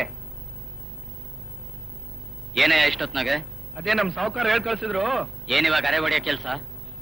ಏನೇ ಇಷ್ಟೊತ್ನಾಗೆ? ಅದೇ ನಮ್ ಸಾವುಕಾರ ಹೇಳ್ ಕಳ್ಸಿದ್ರು. ಏನಿವಾಗ ಅರೆ ಹೊಡಿಯೋ ಕೆಲ್ಸ?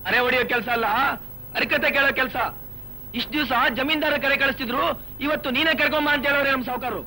ಅರೆ ಹೊಡಿಯೋ ಕೆಲ್ಸ ಅಲ್ಲ ಹರಿಕತೆ ಕೇಳೋ ಕೆಲ್ಸ. ಇಷ್ಟ ದಿವಸ ಜಮೀನ್ದಾರ ಕರೆ ಕಳಿಸ್ತಿದ್ರು ಇವತ್ತು ನೀನೇ ಕರ್ಕೊಂಬ ಅಂತ ಹೇಳೋರೆ ನಮ್ಮ ಸಾವುಕಾರರು.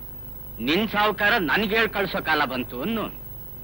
ನಿನ್ ಸಾವುಕಾರ ನನ್ಗೆ ಹೇಳಿ ಕಳ್ಸೋ ಕಾಲ ಬಂತು ಅನ್ನು.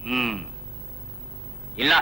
ಹ್ಮ್. ಇಲ್ಲ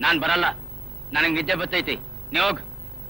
ನಾನ್ ಬರಲ್ಲ. ನನಗ್ ನಿದ್ದೆ ಬರ್ತೈತಿ. ನೀವ್ ಹೋಗ್.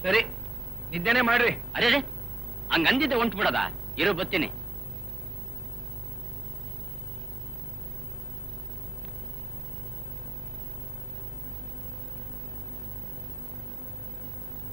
ಸರಿ ನಿದ್ದೆನೆ ಮಾಡ್ರಿ. ಅರೆ ಹಂಗ ಅಂದಿದ್ದೆ ಹೊಂಟು ಬಿಡದ? ಇರು ಬರ್ತೀನಿ.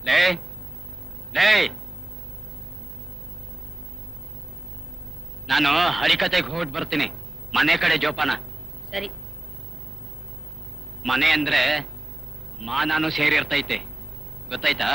ಲೇ ಲೇ. ನಾನು ಹರಿಕತೆಗೆ ಹೋಗಿ ಬರ್ತೀನಿ. ಮನೆ ಕಡೆ ಜೋಪಾನ. ಸರಿ. ಮನೆ ಅಂದ್ರೆ ಮಾನಾನು ಸೇರಿರ್ತೈತೆ. ಗೊತ್ತಾಯ್ತಾ?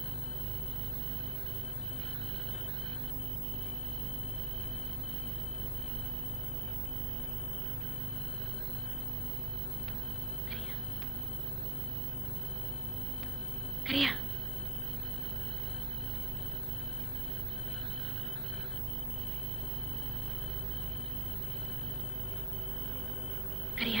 ಕರಿಯ?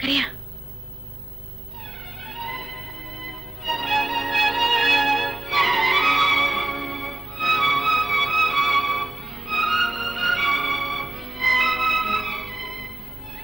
ಕರಿಯ?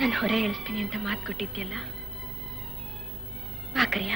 ನಾನು ಹೊರೆ ಇಳಿಸ್ತೀನಿ ಅಂತ ಮಾತು ಕೊಟ್ಟಿದ್ಯಲ್ಲ ಬಾ ಕರಿಯ.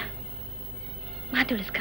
ಮಾತು ಉಳಿಸ್ಕ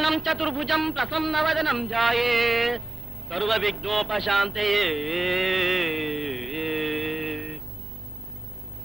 ಶಶಿವರ್ಣಂ ಚತುರ್ಭುಜಂ ಪ್ರಸನ್ನವದನಂ ಜಾಯೇ ಸರ್ವ ವಿಘ್ನೋಪಶಾಂತೆಯೇ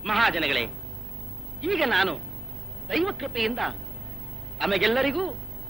ಮಹಾಜನಗಳೇ ಈಗ ನಾನು ದೈವ ಕೃಪೆಯಿಂದ ತಮಗೆಲ್ಲರಿಗೂ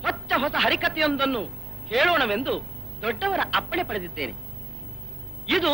ಹೊಚ್ಚ ಹೊಸ ಹರಿಕಥೆಯೊಂದನ್ನು ಹೇಳೋಣವೆಂದು ದೊಡ್ಡವರ ಅಪ್ಪಣೆ ಪಡೆದಿದ್ದೇನೆ. ಇದು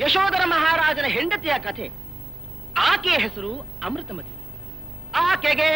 ಯಶೋಧರ ಮಹಾರಾಜನ ಹೆಂಡತಿಯ ಕಥೆ. ಆಕೆಯ ಹೆಸರು ಅಮೃತಮತಿ. ಆಕೆಗೆ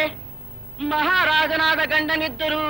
ಮಹಾರಾಜನಾದ ಗಂಡನಿದ್ದರು.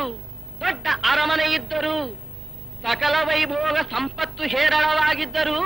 ದೊಡ್ಡ ಅರಮನೆ ಇದ್ದರು ಸಕಲ ವೈಭೋಗ ಸಂಪತ್ತು ಹೇರಳವಾಗಿದ್ದರೂ,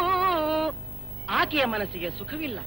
ಆಕೆಯ ಮನಸ್ಸಿಗೆ ಸುಖವಿಲ್ಲ,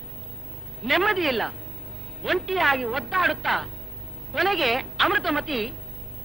ನೆಮ್ಮದಿಯಿಲ್ಲ, ಒಂಟಿಯಾಗಿ ಒದ್ದಾಡುತ್ತಾ, ಕೊನೆಗೆ ಅಮೃತಮತಿ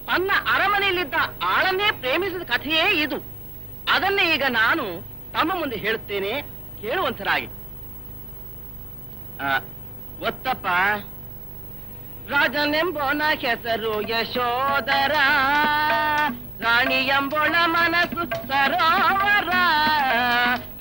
ತನ್ನ ಅರಮನೆಯಲ್ಲಿದ್ದ ಆಳನ್ನೇ ಪ್ರೇಮಿಸಿದ ಕಥೆಯೇ ಇದು. ಅದನ್ನೇ ಈಗ ನಾನು ತಮ್ಮ ಮುಂದೆ ಹೇಳುತ್ತೇನೆ, ಕೇಳುವಂತರಾಗಿ. ಒತ್ತಪ್ಪ. ರಾಜನೆಂಬೋನ ಹೆಸರು ಯಶೋದರ ರಾಣಿ ಎಂಬೋಣ ಮನಸ್ಸು ಸರೋವರ.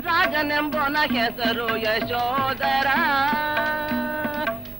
ರಾಜನೆಂಬೋನ ಹೆಸರು ಯಶೋದರ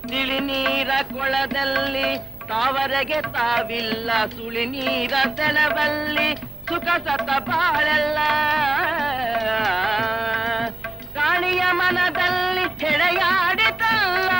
ತಿಳಿ ನೀರ ಕೊಳದಲ್ಲಿ ತಾವರೆಗೆ ತಾವಿಲ್ಲ. ಸುಳಿ ನೀರ ಸೆಳವಲ್ಲಿ ಸುಖ ಸತ ಬಾಳೆಲ್ಲ. ರಾಣಿಯ ಮನದಲ್ಲಿ ಹೆಡೆಯಾಡಿತಲ್ಲ.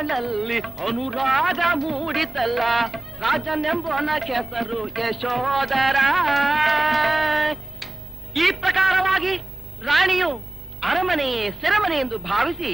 ಅರಮನೆ ಆಳಲ್ಲಿ ಅನುರಾಗ ಮೂಡಿತಲ್ಲ ರಾಜನೆಂಬನ ಕೆಸರು ಯಶೋದರ ಈ ಪ್ರಕಾರವಾಗಿ ರಾಣಿಯು ಅರಮನೆಯೇ ಸೆರಮನೆ ಎಂದು ಭಾವಿಸಿ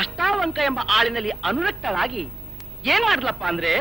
ಅಷ್ಟಾವಂಕ ಎಂಬ ಆಳಿನಲ್ಲಿ ಅನುರಕ್ತಳಾಗಿ ಏನ್ ಮಾಡ್ಲಪ್ಪ ಅಂದ್ರೆ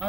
ಈ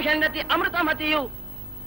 ಹೆಂಡತಿ ಅಮೃತಮತಿಯು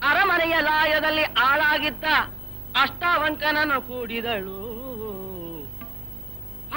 ಅರಮನೆಯ ಲಾಯದಲ್ಲಿ ಆಳಾಗಿದ್ದ ಅಷ್ಟಾವಂಕನನ್ನು ಕೂಡಿದಳು.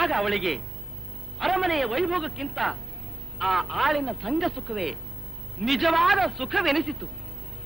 ಆಗ ಅವಳಿಗೆ ಅರಮನೆಯ ವೈಭೋಗಕ್ಕಿಂತ ಆ ಆಳಿನ ಸಂಘ ಸುಖವೇ ನಿಜವಾದ ಸುಖವೆನಿಸಿತು.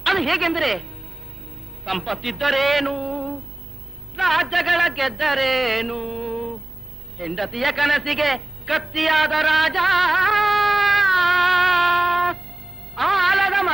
ಅದು ಹೇಗೆಂದರೆ ಸಂಪತ್ತಿದ್ದರೇನು, ರಾಜ್ಯಗಳ ಗೆದ್ದರೇನು, ಹೆಂಡತಿಯ ಕನಸಿಗೆ ಕತ್ತಿಯಾದ ರಾಜ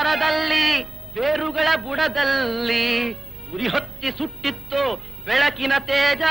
ಮರದಲ್ಲಿ, ಬೇರುಗಳ ಬುಡದಲ್ಲಿ ಉರಿ ಹೊತ್ತಿ ಸುಟ್ಟಿತ್ತು ಬೆಳಕಿನ ತೇಜ.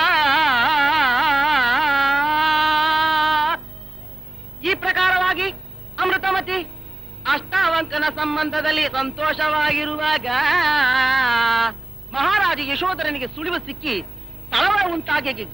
ಈ ಪ್ರಕಾರವಾಗಿ ಅಮೃತಮತಿ ಅಷ್ಟಾವಂಕನ ಸಂಬಂಧದಲ್ಲಿ ಸಂತೋಷವಾಗಿರುವಾಗ ಮಹಾರಾಜ ಯಶೋಧರನಿಗೆ ಸುಳಿವು ಸಿಕ್ಕಿ ತಳವಳ ಉಂಟಾಗಿ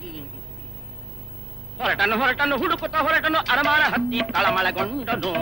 ಹೊರಟನು ಹೊರಟನು ಹುಡುಕುತ್ತ ಹೊರಟನು ಅರಮಾನ ಹತ್ತಿ ತಳಮಳಗೊಂಡನು.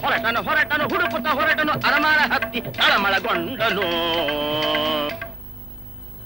ಹೊರಟನು ಹೊರಟನು ಹುಡುಕುತ್ತ ಹೊರಟನು ಅರಮಾನ ಹತ್ತಿ ತಳಮಳಗೊಂಡನು.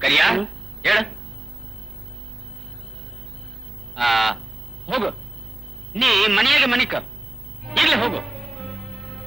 ಕರಿಯ ಹೇಳ. ಆ, ಹೋಗು. ನೀ ಮನೆಯಾಗೆ ಮನಿಕ. ಇಲ್ಲಿ ಹೋಗು.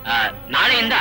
ಆ, ನಾಳೆಯಿಂದ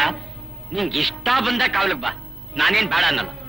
ನಿಂಗೆ ಇಷ್ಟ ಬಂದ ಕಾವಲಿಗೆ ಬಾ. ನಾನೇನ್ ಬೇಡ ಅನ್ನಲ್ಲ.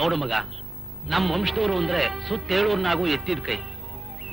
ನೋಡು ಮಗ ನಮ್ಮ ವಂಶದವರು ಅಂದ್ರೆ ಸುತ್ತೇಳೂರ್ನಾಗೂ ಎತ್ತಿದ ಕೈ.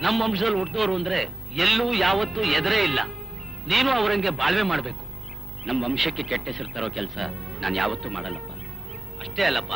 ನಮ್ಮ ವಂಶದಲ್ಲಿ ಹುಟ್ಟಿದವರು ಅಂದ್ರೆ ಎಲ್ಲೂ ಯಾವತ್ತೂ ಎದುರೇ ಇಲ್ಲ. ನೀನು ಅವರಂಗೆ ಬಾಳ್ವೆ ಮಾಡ್ಬೇಕು. ನಮ್ಮ ವಂಶಕ್ಕೆ ಕೆಟ್ಟ ಹೆಸರು ತರೋ ಕೆಲಸ ನಾನು ಯಾವತ್ತೂ ಮಾಡಲ್ಲಪ್ಪ. ಅಷ್ಟೇ ಅಲ್ಲಪ್ಪ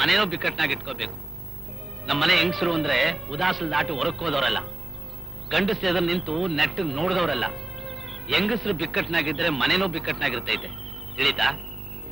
ಮನೆಯೋ ಬಿಕ್ಕಟ್ನಾಗ ಇಟ್ಕೋಬೇಕು. ನಮ್ಮ ಮನೆ ಹೆಂಗಸರು ಅಂದ್ರೆ ಉದಾಸಲ್ ದಾಟಿ ಹೊರಕ್ ಹೋದವರಲ್ಲ ಗಂಡಸ್ ಎದುರು ನಿಂತು ನೆಟ್ಟಿಗೆ ನೋಡಿದವರಲ್ಲ ಹೆಂಗಸರು ಬಿಕ್ಕಟ್ನಾಗಿದ್ರೆ ಮನೇನೂ ಬಿಕ್ಕಟ್ನಾಗಿರ್ತೈತೆ ತಿಳಿತಾ?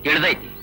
ತಿಳಿದೈತಿ.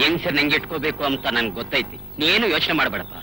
ಹೆಂಗ್ಸರ್ ನಂಗೆ ಇಟ್ಕೋಬೇಕು ಅಂತ ನನ್ಗೆ ಗೊತ್ತೈತಿ. ನೀನು ಯೋಚನೆ ಮಾಡಬೇಡಪ್ಪ.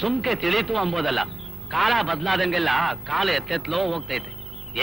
ಸುಮ್ಕೆ ತಿಳಿತು ಅಂಬೋದಲ್ಲ. ಕಾಲ ಬದಲಾದಂಗೆಲ್ಲ ಕಾಲ ಎತ್ತೆತ್ಲೋ ಹೋಗ್ತೈತೆ.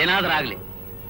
ಏನಾದ್ರಾಗ್ಲಿ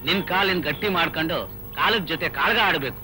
ನಿನ್ ಕಾಲಿನ ಗಟ್ಟಿ ಮಾಡ್ಕೊಂಡು ಕಾಲದ ಜೊತೆ ಕಾಳ್ಗ ಆಡ್ಬೇಕು.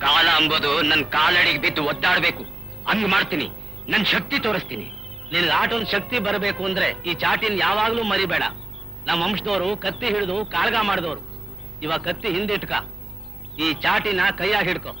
ಕಾಲ ಅಂಬೋದು ನನ್ ಕಾಲಡಿಗೆ ಬಿದ್ದು ಒದ್ದಾಡ್ಬೇಕು. ಹಂಗ್ ಮಾಡ್ತೀನಿ. ನನ್ ಶಕ್ತಿ ತೋರಿಸ್ತೀನಿ. ನಿನ್ ಆಟೋನ್ ಶಕ್ತಿ ಬರಬೇಕು ಅಂದ್ರೆ ಈ ಚಾಟಿನ ಯಾವಾಗ್ಲೂ ಮರಿಬೇಡ. ನಮ್ಮ ವಂಶದವರು ಕತ್ತಿ ಹಿಡಿದು ಕಾಳ್ಗ ಮಾಡಿದವರು. ಇವಾಗ ಕತ್ತಿ ಹಿಂದಿಟ್ಕ. ಈ ಚಾಟಿನ ಕೈಯಾಗಿ ಹಿಡ್ಕೊ.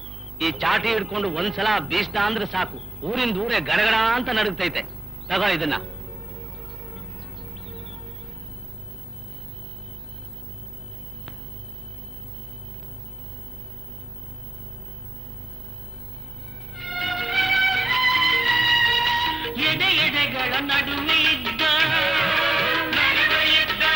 ಈ ಚಾಟಿ ಹಿಡ್ಕೊಂಡು ಒಂದ್ಸಲ ಬೀಸ್ದ ಅಂದ್ರೆ ಸಾಕು. ಊರಿಂದ ಊರೇ ಗಡಗಡ ಅಂತ ನಡುಗ್ತೈತೆ. ತಗೋ ಇದನ್ನ.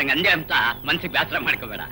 ಅವತ್ತಂಗ ಅಂದೆ ಅಂತ ಮನ್ಸಿಗೆ ಬೇಸರ ಮಾಡ್ಕೋಬೇಡ.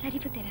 ಸರಿ ಪುತ್ತೇರ.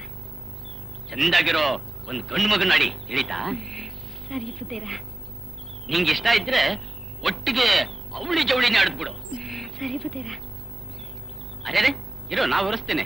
ಚಂದಾಗಿರೋ ಒಂದ್ ಗಂಡು ಮಗನ ಅಡಿ ಹೇಳಿತಾ? ಸರಿ ಪುತ್ತೇರ. ನಿಂಗೆ ಇಷ್ಟ ಇದ್ರೆ ಒಟ್ಟಿಗೆ ಅವಳಿ ಜವಳಿನೇ ಆಡ್ಬಿಡು ಸರಿ ಪುತ್ತೇರ. ಅರೆ ಇರೋ ನಾ ಒರೆಸ್ತೇನೆ.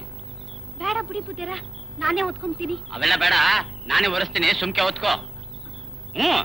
ಬೇಡ ಬಿಡಿ ಪುತ್ತೇರ. ನಾನೇ ಓದ್ಕೊಂತೀನಿ ಅವೆಲ್ಲ ಬೇಡ ನಾನೇ ಒರೆಸ್ತೀನಿ ಸುಮ್ಕೆ ಓದ್ಕೋ ಹ್ಮ್.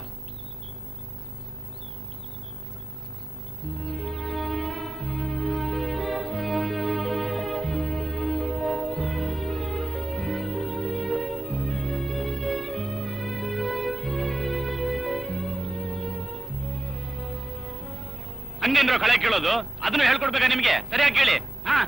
ಹಂಗೇನ್ರೋ ಕಳೆ ಕೇಳೋದು? ಅದನ್ನು ಹೇಳ್ಕೊಡ್ಬೇಕಾ ನಿಮ್ಗೆ? ಸರಿಯಾಗಿ ಕೇಳಿ. ಹಾ.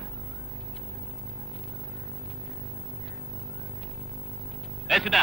ಸಿದ್ಧ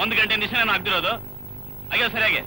ಒಂದ್ ಗಂಟೆ ನಿಶಾನ ಆಗ್ದಿರೋದು. ಹಾಗೆ ಸರಿಯಾಗಿ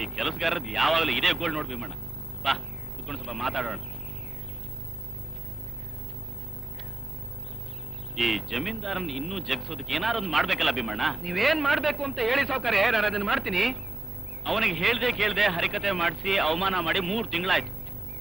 ಈ ಕೆಲಸಗಾರದ್ ಯಾವಾಗಲೂ ಇದೇ ಗೋಲ್ಡ್ ನೋಡ್ಬಿ ಮಣ್ಣ. ಬಾ, ಕುತ್ಕೊಂಡು ಸ್ವಲ್ಪ ಮಾತಾಡೋಣ. ಈ ಜಮೀನ್ದಾರನ್ ಇನ್ನೂ ಜಗ್ಸೋದಕ್ಕೆ ಏನಾರು ಒಂದು ಮಾಡ್ಬೇಕಲ್ಲ ಭೀಮಣ್ಣ? ನೀವೇನ್ ಮಾಡ್ಬೇಕು ಅಂತ ಹೇಳಿ ಸೌಕರ್ಯ ನಾನು ಅದನ್ನ ಮಾಡ್ತೀನಿ. ಅವನಿಗೆ ಹೇಳ್ದೆ ಕೇಳ್ದೆ ಹರಿಕತೆ ಮಾಡಿಸಿ ಅವಮಾನ ಮಾಡಿ ಮೂರ್ ತಿಂಗಳಾಯ್ತು.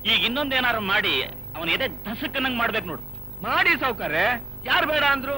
ಈಗ ಇನ್ನೊಂದೇನಾರು ಮಾಡಿ ಅವನ ಎದೆ ದಸಕ್ಕನಂಗ್ ಮಾಡ್ಬೇಕು ನೋಡು. ಮಾಡಿ ಸಾವುಕಾರೆ ಯಾರು ಬೇಡ ಅಂದ್ರು?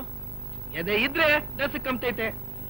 ಎದೆ ಇದ್ರೆ ದಸಕ್ ಕಂಪ್ತೈತೆ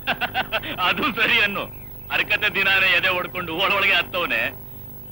ಅದು ಸರಿ ಅನ್ನು. ಹರಕತೆ ದಿನಾನೇ ಎದೆ ಹೊಡ್ಕೊಂಡು ಒಳಗೆ ಹತ್ತವನೆ.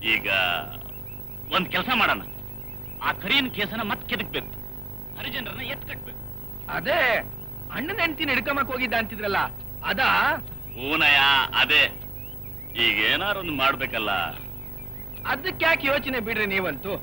ಈಗ ಒಂದ್ ಕೆಲಸ ಮಾಡೋಣ. ಆ ಕರಿಯನ್ ಕೇಸನ ಮತ್ ಕೆದಕ್ಬೇಕು. ಹರಿಜನರನ್ನ ಎತ್ ಕಟ್ಬೇಕು. ಅದೇ ಅಣ್ಣನ ಹೆಂಡತಿನ ಹಿಡ್ಕಮಕ್ ಹೋಗಿದ್ದ ಅಂತಿದ್ರಲ್ಲ ಅದಾ? ಊನಯ ಅದೇ. ಈಗ ಏನಾರೊಂದು ಒಂದು ಮಾಡ್ಬೇಕಲ್ಲ? ಅದಕ್ಕೆ ಯಾಕೆ ಯೋಚನೆ ಬಿಡ್ರಿ ನೀವಂತೂ?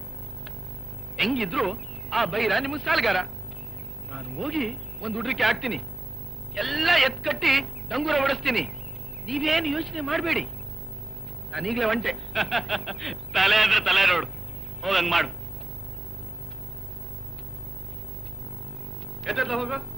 ಹೆಂಗಿದ್ರು ಆ ಬೈರ ನಿಮಗ್ ಸಾಲ್ಗಾರ. ನಾನು ಹೋಗಿ ಒಂದ್ ಹುಡ್ರಿಕೆ ಹಾಕ್ತೀನಿ. ಎಲ್ಲ ಎತ್ಕಟ್ಟಿ ಡಂಗೂರ ಹೊಡಿಸ್ತೀನಿ. ನೀವೇನು ಯೋಚನೆ ಮಾಡ್ಬೇಡಿ. ನಾನೀಗ್ಲೇ ಒಂಟೆ. ತಲೆ ಅಂದ್ರೆ ತಲೆ ನೋಡು. ಹೋಗಂಗ್ ಮಾಡು. ಎದ್ದೆಲ್ಲ ಹೋಗು?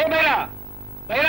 ಏ ಬೈರ? ಬೈರ?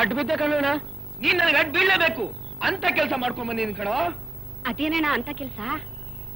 ಅಡ್ ಬಿದ್ದೆ ಕಣೋಣ ನೀನ್ ನನಗೆ ಅಡ್ ಬೀಳಲೇಬೇಕು. ಅಂತ ಕೆಲಸ ಮಾಡ್ಕೊಂಡ್ ಬಂದಿದ್ದೀನಿ ಕಣೋ. ಅದೇನೇಣ ಅಂತ ಕೆಲಸ?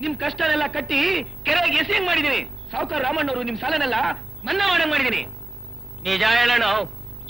ನಿಮ್ ಕಷ್ಟನೆಲ್ಲ ಕಟ್ಟಿ ಕೆರೆಗೆ ಎಸೆಯಂಗ್ ಮಾಡಿದೀನಿ. ಸಾವುಕಾರ ರಾಮಣ್ಣವರು ನಿಮ್ ಸಾಲನೆಲ್ಲ ಮನ್ನಾ ಮಾಡಂಗ್ ಮಾಡಿದೀನಿ. ನಿಜ ಹೇಳೋಣ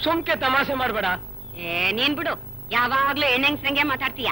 ಸುಮ್ಕೆ ತಮಾಷೆ ಮಾಡ್ಬೇಡ. ಏ ನೀನ್ ಬಿಡು. ಯಾವಾಗ್ಲೂ ಹೆಣ್ಣಂಗ್ ಸಂಗೆ ಮಾತಾಡ್ತೀಯ.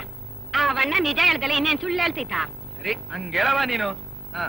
ಆ ವಣ್ಣ ನಿಜ ಹೇಳ್ದಲ್ಲ ಇನ್ನೇನ್ ಸುಳ್ಳು ಹೇಳ್ತೈತಾ ಸರಿ ಹಂಗೇಳವ ನೀನು. ಹಾ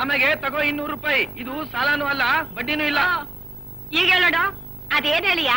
ಆಮೇಲೆ ತಗೋ ಇನ್ನೂರು ರೂಪಾಯಿ. ಇದು ಸಾಲನೂ ಅಲ್ಲ ಬಡ್ಡಿನೂ ಇಲ್ಲ. ಈಗ ಹೇಳೋಡು. ಅದೇನ್ ಹೇಳಿಯ?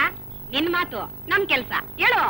ನಿನ್ ಮಾತು ನಮ್ ಕೆಲ್ಸ. ಹೇಳು.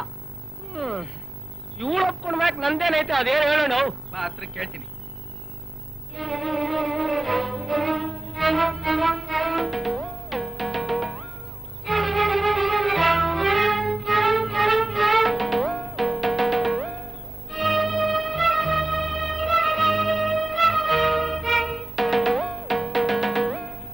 ಇವಳು ಒಪ್ಕೊಂಡ್ಬೇಕು ನಂದೇನೈತೆ ಅದೇನ್ ಹೇಳೋಣ? ಬಾ ಹತ್ರ ಕೇಳ್ತೀನಿ.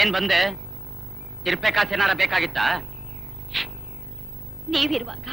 ಏನ್ ಬಂದೆ? ತಿರ್ಪೆ ಕಾಸು ಏನಾರ ಬೇಕಾಗಿತ್ತಾ? ನೀವಿರುವಾಗ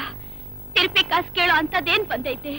ತಿರ್ಪೆ ಕಾಸು ಕೇಳೋ ಅಂತದೇನ್ ಬಂದೈತೆ?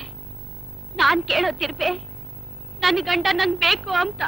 ನಾನ್ ಕೇಳೋ ತಿರ್ಪೆ ನನ್ ಗಂಡ ನನ್ ಬೇಕು ಅಂತ.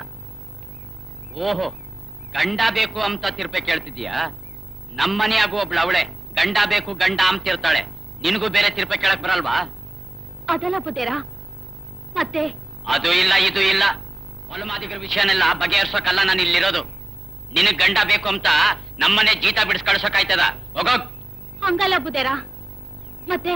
ಓಹೋ ಗಂಡ ಬೇಕು ಅಂತ ತಿರ್ಪೆ ಕೇಳ್ತಿದ್ಯಾ ನಮ್ಮನೆಯಾಗೂ ಒಬ್ಳು ಅವಳೆ ಗಂಡ ಬೇಕು ಗಂಡ ಅಂತಿರ್ತಾಳೆ ನಿನಗೂ ಬೇರೆ ತಿರ್ಪೆ ಕೇಳಕ್ ಬರಲ್ವಾ? ಅದಲ್ಲ ಬುದೇರ ಮತ್ತೆ? ಅದು ಇಲ್ಲ ಇದು ಇಲ್ಲ. ಹೊಲಮಾದಿಗರ ವಿಷಯನೆಲ್ಲ ಬಗೆಹರ್ಸೋಕಲ್ಲ ನಾನು ಇಲ್ಲಿರೋದು ನಿನಗ್ ಗಂಡ ಬೇಕು ಅಂತ ನಮ್ಮನೆ ಜೀತ ಬಿಡಿಸ್ ಕಳ್ಸಕಾಯ್ತದ? ಹೋಗೋ. ಹಂಗಲ್ಲ ಬುದೇರ ಮತ್ತೆ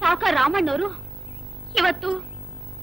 ಸಾಕ ರಾಮಣ್ಣವರು ಇವತ್ತು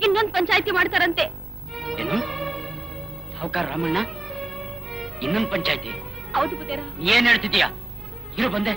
ಇನ್ನೊಂದ್ ಪಂಚಾಯತಿ ಮಾಡ್ತಾರಂತೆ. ಏನು? ಸಾವುಕಾರ ರಾಮಣ್ಣ? ಇನ್ನೊಂದ್ ಪಂಚಾಯತಿ? ಹೌದು ಬುದೇರ ಏನ್ ಹೇಳ್ತಿದ್ಯಾ ಇರು ಬಂದೆ.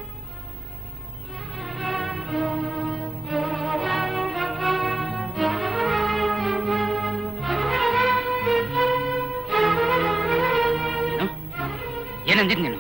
ಏನಂದಿದ್ ನೀನು?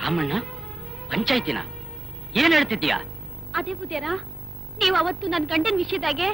ರಾಮಣ್ಣ? ಪಂಚಾಯ್ತಿನ? ಏನ್ ಹೇಳ್ತಿದ್ಯಾ ಅದೇ ಬುದ್ಧರ ನೀವ್ ಅವತ್ತು ನನ್ ಗಂಡನ್ ವಿಷಯದಾಗೆ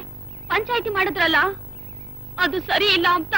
ಪಂಚಾಯತಿ ಮಾಡಿದ್ರಲ್ಲ ಅದು ಸರಿ ಇಲ್ಲ ಅಂತ.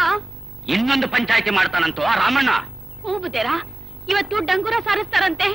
ಇನ್ನೊಂದು ಪಂಚಾಯ್ತಿ ಮಾಡ್ತಾನಂತೋ ಆ ರಾಮಣ್ಣ? ಹೂ ಬುದ್ಧರ ಇವತ್ತು ಡಂಗೂರ ಸಾರಿಸ್ತಾರಂತೆ.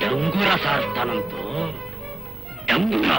ಡಂಗುರ ಸಾರಿಸ್ತಾನಂತೋ? ಡಂಗುರ?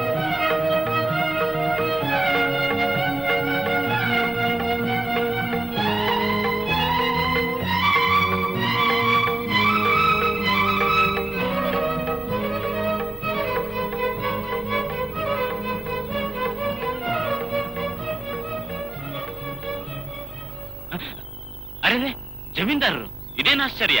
ಜಮೀನ್ದಾರರು ಇದೇನ್ ಆಶ್ಚರ್ಯ?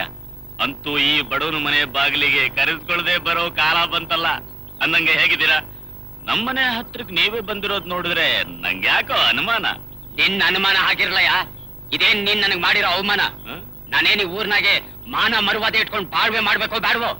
ಅಂತೂ ಈ ಬಡವನ ಮನೆ ಬಾಗಿಲಿಗೆ ಕರೆಸ್ಕೊಳ್ದೆ ಬರೋ ಕಾಲ ಬಂತಲ್ಲ. ಅನ್ನಂಗೆ ಹೇಗಿದ್ದೀರಾ? ನಮ್ಮನೆ ಹತ್ರಕ್ ನೀವೇ ಬಂದಿರೋದ್ ನೋಡಿದ್ರೆ ನಂಗೆ ಯಾಕೋ ಅನುಮಾನ? ನಿನ್ನ ಅನುಮಾನ ಹಾಕಿರ್ಲಯ್ಯ ಇದೇನ್ ನೀನ್ ನನಗೆ ಮಾಡಿರೋ ಅವಮಾನ? ನಾನೇನು ನಾನೇನಿ ಊರ್ನಾಗೆ ಮಾನ ಮರುವಾದ ಇಟ್ಕೊಂಡು ಬಾಳ್ವೆ ಮಾಡ್ಬೇಕೋ ಬ್ಯಾಡ್ವೋ?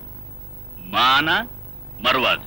ಮಾನ ಮರುವಾದ.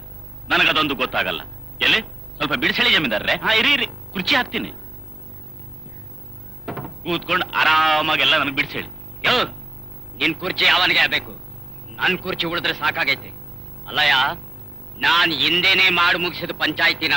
ನನಗದೊಂದು ಗೊತ್ತಾಗಲ್ಲ. ಎಲ್ಲಿ? ಸ್ವಲ್ಪ ಬಿಡಿಸಳಿ ಜಮೀನ್ದಾರ್ರೆ. ಹಾ ಇರಿ ಇರಿ. ಕುರ್ಚಿ ಹಾಕ್ತೀನಿ. ಕೂತ್ಕೊಂಡು ಆರಾಮಾಗೆಲ್ಲ ನನಗೆ ಬಿಡಿಸೇಳಿ ಯೋ, ನಿನ್ ಕುರ್ಚಿ ಯಾವನಿಗೆ ಆಗ್ಬೇಕು. ನನ್ ಕುರ್ಚಿ ಉಳಿದ್ರೆ ಸಾಕಾಗೈತೆ. ಅಲ್ಲಯ್ಯ, ನಾನ್ ಹಿಂದೆನೆ ಮಾಡಿ ಮುಗಿಸಿದ ಪಂಚಾಯತಿನ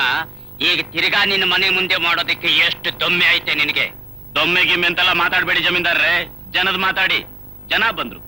ಈಗ ತಿರ್ಗಾ ನಿನ್ನ ಮನೆ ಮುಂದೆ ಮಾಡೋದಕ್ಕೆ ಎಷ್ಟು ದೊಮ್ಮೆ ಐತೆ ನಿನಗೆ? ದೊಮ್ಮೆ ಗಿಮ್ಮೆ ಅಂತೆಲ್ಲ ಮಾತಾಡ್ಬೇಡಿ ಜಮೀನ್ದಾರ್ರೆ. ಜನದ ಮಾತಾಡಿ. ಜನ ಬಂದ್ರು.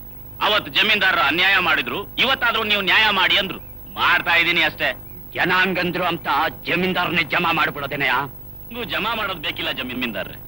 ಅವತ್ತು ಜಮೀನ್ದಾರರು ಅನ್ಯಾಯ ಮಾಡಿದ್ರು. ಇವತ್ತಾದ್ರೂ ನೀವು ನ್ಯಾಯ ಮಾಡಿ ಅಂದ್ರು. ಮಾಡ್ತಾ ಇದೀನಿ ಅಷ್ಟೇ. ಜನಾಂಗಂದ್ರು ಅಂತ ಜಮೀನ್ದಾರನೇ ಜಮಾ ಮಾಡ್ಬಿಡೋದೇನೆಯಾ ನೀವು ಜಮಾ ಮಾಡೋದ್ ಬೇಕಿಲ್ಲ ಜಮೀನ್ದಾರ್ರೆ.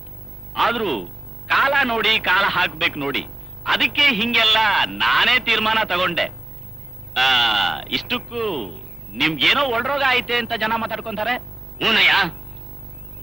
ಆದ್ರೂ ಕಾಲ ನೋಡಿ, ಕಾಲ ಹಾಕ್ಬೇಕು ನೋಡಿ. ಅದಕ್ಕೆ ಹಿಂಗೆಲ್ಲ ನಾನೇ ತೀರ್ಮಾನ ತಗೊಂಡೆ. ಆ, ಇಷ್ಟಕ್ಕೂ ನಿಮ್ಗೇನೋ ಒಳ್ರೋಗ ಐತೆ ಅಂತ ಜನ ಮಾತಾಡ್ಕೊಂತಾರೆ? ಹೂನಯ್ಯ,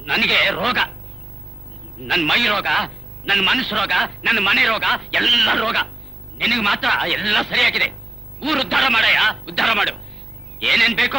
ನನಗೆ ರೋಗ. ನನ್ ಮೈ ರೋಗ, ನನ್ ಮನಸ್ಸು ರೋಗ ನನ್ನ ಮನೆ ರೋಗ, ಎಲ್ಲ ರೋಗ. ನಿನಗೆ ಮಾತ್ರ ಎಲ್ಲ ಸರಿಯಾಗಿದೆ. ಊರು ಉದ್ಧಾರ ಮಾಡಯ್ಯ, ಉದ್ಧಾರ ಮಾಡು. ಏನೇನ್ ಬೇಕೋ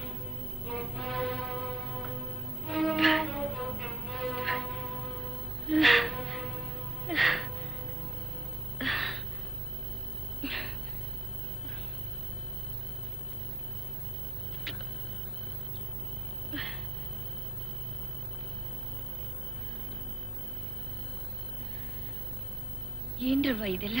ಮಾಡು. ಇದೆಲ್ಲ?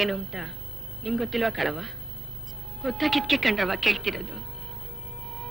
ಏನು ಅಂತ ನಿಂಗ್ ಗೊತ್ತಿಲ್ವಾ ಕಳವ ಗೊತ್ತಾಗಿದ್ಕೆ ಕಂಡ್ರವ ಕೇಳ್ತಿರೋದು.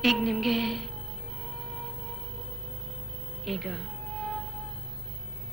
ಈಗ ನಿಮ್ಗೆ ಈಗ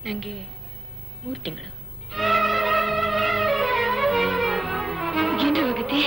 ನಂಗೆ ಮೂರ್ ತಿಂಗಳು. ಏನು ಗತಿ?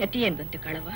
ಗತಿ ಏನ್ ಬಂತು ಕಳವ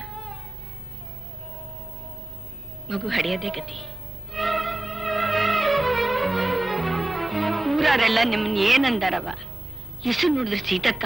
ಮಗು ಹಡಿಯೋದೇ ಗತಿ. ಊರಾರೆಲ್ಲ ನಿಮ್ಮನ್ ಏನಂದಾರವ? ಹೆಸರು ನೋಡಿದ್ರೆ ಸೀತಕ್ಕ,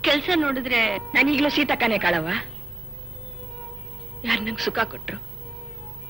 ಕೆಲ್ಸ ನೋಡಿದ್ರೆ ನಾನೀಗ್ಲೂ ಸೀತಕ್ಕನೇ ಕಾಳವ ಯಾರ್ ನಂಗ್ ಸುಖ ಕೊಟ್ರು?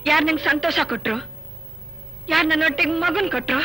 ಯಾರ್ ನಂಗ್ ಸಂತೋಷ ಕೊಟ್ರು? ಯಾರ್ ನನ್ನೊಟ್ಟಿಗೆ ಮಗನ್ ಕೊಟ್ರು?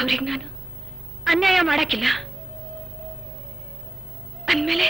ಅವ್ರಿಗೆ ನಾನು ಅನ್ಯಾಯ ಮಾಡಕ್ಕಿಲ್ಲ. ಅಂದ್ಮೇಲೆ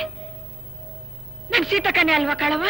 ನನ್ ಸೀತಕ್ಕನೇ ಅಲ್ವಾ ಕಾಳವ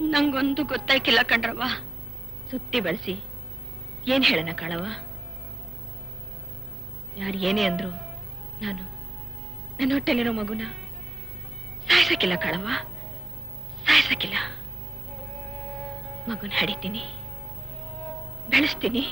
ನಂಗೊಂದು ಗೊತ್ತಾಯ್ಕಿಲ್ಲ ಕಣ್ರವ್ವ. ಸುತ್ತಿ ಬಳಸಿ. ಏನ್ ಹೇಳನ ಕಳವ? ಯಾರು ಏನೇ ಅಂದ್ರು ನಾನು ನನ್ನ ಹೊಟ್ಟೆಲಿರೋ ಮಗುನ ಸಾಯಿಸಕ್ಕಿಲ್ಲ ಕಳವ, ಸಾಯಿಸಕ್ಕಿಲ್ಲ. ಮಗುನ ಹಡಿತೀನಿ, ಬೆಳೆಸ್ತೀನಿ,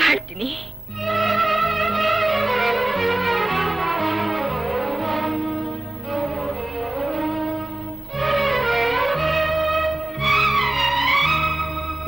ಬಾಳ್ತೀನಿ.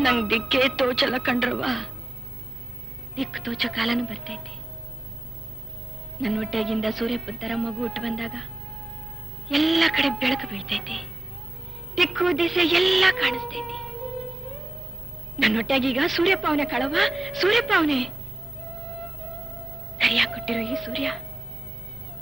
ನಂಗ್ ದಿಕ್ಕೇ ತೋಚಲ್ಲ ಕಂಡ್ರವ್ವ. ದಿಕ್ಕು ತೋಚ ಕಾಲನು ಬರ್ತೈತಿ. ನನ್ನ ಹೊಟ್ಟೆಗಿಂದ ಸೂರ್ಯಪ್ಪನ ಮಗು ಹುಟ್ಟು ಬಂದಾಗ ಎಲ್ಲ ಕಡೆ ಬೆಳಕು ಬೀಳ್ತೈತಿ. ದಿಕ್ಕು ದಿಸೆ ಎಲ್ಲ ಕಾಣಿಸ್ತೈತಿ. ನನ್ನ ಹೊಟ್ಟೆಗೀಗ ಸೂರ್ಯಪ್ಪ ಅವನೇ ಕಳವ ಸೂರ್ಯಪ್ಪ ಅವನೇ ಕೊಟ್ಟಿರೋ ಈ ಸೂರ್ಯ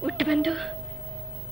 ಹುಟ್ಟು ಬಂದು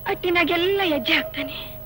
ಅಟ್ಟಿನಾಗೆಲ್ಲ ಹೆಜ್ಜೆ ಹಾಕ್ತಾನೆ.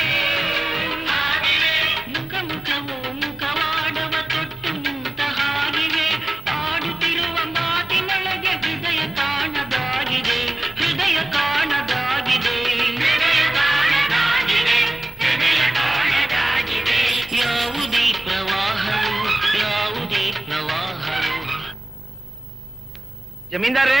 ಜಮೀನ್ದಾರೇ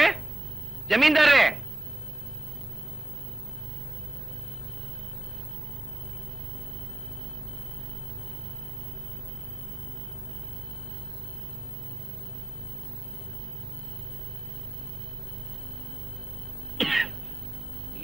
ಜಮೀನ್ದಾರ್ರೆ?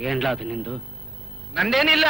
ಏನ್ಲಾ ಅದು ನಿಂದು? ನಂದೇನಿಲ್ಲ.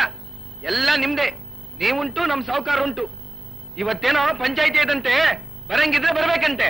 ಎಲ್ಲ ನಿಮ್ದೆ. ನೀವುಂಟು ನಮ್ ಸಾವುಕಾರ ಉಂಟು ಇವತ್ತೇನೋ ಪಂಚಾಯಿತಿ ಇದಂತೆ ಬರಂಗಿದ್ರೆ ಬರ್ಬೇಕಂತೆ.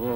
ಓ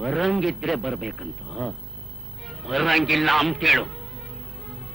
ಬರಂಗಿದ್ರೆ ಬರ್ಬೇಕಂತ? ಬರಂಗಿಲ್ಲ ಅಂತೇಳು.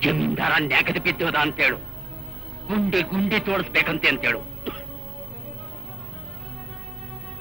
ಜಮೀನ್ದಾರ ನೆಗದು ಬಿದ್ದೋದ ಅಂತೇಳು. ಗುಂಡಿ ಗುಂಡಿ ತೋರಿಸ್ಬೇಕಂತೆ ಅಂತೇಳು.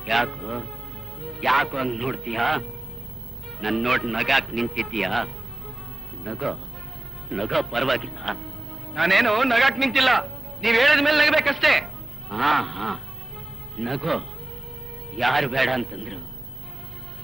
ಯಾಕೋ ಯಾಕೋ ಅಂತ ನೋಡ್ತೀಯಾ? ನನ್ ನೋಡ್ ನಗಾಕ್ ನಿಂತಿದ್ದೀಯಾ? ನಗೋ ನಗ ಪರವಾಗಿಲ್ಲ. ನಾನೇನು ನಗಾಕ್ ನಿಂತಿಲ್ಲ. ನೀವ್ ಹೇಳಿದ ಮೇಲೆ ನಗಬೇಕಷ್ಟೇ. ಹಾ ಹಾ. ನಗೋ ಯಾರು ಬೇಡ ಅಂತಂದ್ರು?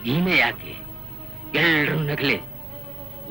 ನೀನೇ ಯಾಕೆ ಎಲ್ಲರೂ ನಗಲೆ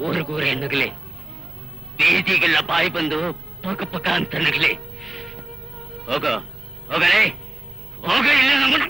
ಊರಿಗೂರೇ ನಗಲೆ, ಬೇದಿಗೆಲ್ಲ ಬಾಯಿ ಬಂದು ಪಕ ಪಕ ಅಂತ ನಗಲೆ. ಹೋಗೋ, ಹೋಗಲೇ, ಹೋಗ ಇಲ್ಲ ನಮ್ಮನ್ನ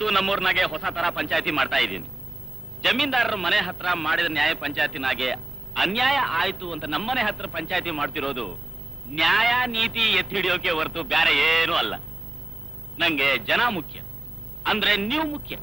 ಇವತ್ತು ನಮ್ಮೂರ್ನಾಗೆ ಹೊಸ ತರ ಪಂಚಾಯತಿ ಮಾಡ್ತಾ ಇದ್ದೀನಿ. ಜಮೀನ್ದಾರರ ಮನೆ ಹತ್ರ ಮಾಡಿದ ನ್ಯಾಯ ಪಂಚಾಯತಿನಾಗೆ ಅನ್ಯಾಯ ಆಯ್ತು ಅಂತ ನಮ್ಮನೆ ಹತ್ರ ಪಂಚಾಯತಿ ಮಾಡ್ತಿರೋದು ನ್ಯಾಯ ನೀತಿ ಎತ್ತಿ ಹಿಡಿಯೋಕೆ ಹೊರತು ಬೇರೆ ಏನೂ ಅಲ್ಲ. ನಂಗೆ ಜನ ಮುಖ್ಯ. ಅಂದ್ರೆ ನೀವು ಮುಖ್ಯ.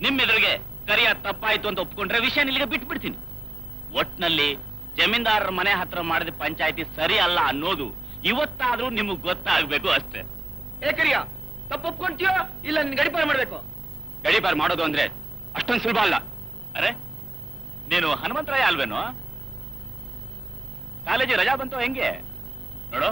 ನಿಮ್ಮೆದುರಿಗೆ ಕರಿಯ ತಪ್ಪಾಯ್ತು ಅಂತ ಒಪ್ಕೊಂಡ್ರೆ ವಿಷಯ ಇಲ್ಲಿಗೆ ಬಿಟ್ಬಿಡ್ತೀನಿ. ಒಟ್ನಲ್ಲಿ ಜಮೀನ್ದಾರರ ಮನೆ ಹತ್ರ ಮಾಡಿದ ಪಂಚಾಯತಿ ಸರಿ ಅಲ್ಲ ಅನ್ನೋದು ಇವತ್ತಾದ್ರೂ ನಿಮಗ್ ಗೊತ್ತಾಗ್ಬೇಕು ಅಷ್ಟೇ. ಏಕರಿಯ ತಪ್ಪು ಒಪ್ಕೊಂತೀಯೋ ಇಲ್ಲ ನಿನ್ ಗಡಿಪಾರ ಮಾಡ್ಬೇಕು? ಗಡಿಪಾರು ಮಾಡೋದು ಅಂದ್ರೆ ಅಷ್ಟೊಂದು ಸುಲಭ ಅಲ್ಲ. ಅರೆ ನೀನು ಹನುಮಂತರಾಯ ಅಲ್ವೇನು? ಕಾಲೇಜಿ ರಜಾ ಬಂತು ಹೆಂಗೆ? ನೋಡು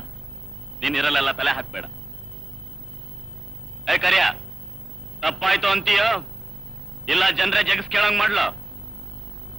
ನೀನ್ ಇರಲ್ಲ ತಲೆ ಹಾಕ್ಬೇಡ. ಏ ಕರಿಯ ತಪ್ಪಾಯ್ತು ಅಂತೀಯೋ? ಇಲ್ಲ ಜನರೇ ಜಗಸ್ ಕೇಳಂಗ್ ಮಾಡ್ಲೋ?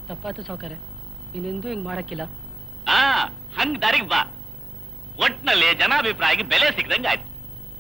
ತಪ್ಪಾಯ್ತು ಸೌಕರ್ಯ ನೀನೆಂದೂ ಹಿಂಗ್ ಮಾಡಕ್ಕಿಲ್ಲ. ಆ ಹಂಗ್ ದಾರಿಗ್ ಬಾ. ಒಟ್ನಲ್ಲಿ ಜನಾಭಿಪ್ರಾಯಕ್ಕೆ ಬೆಲೆ ಸಿಕ್ಕದಂಗೆ ಆಯ್ತು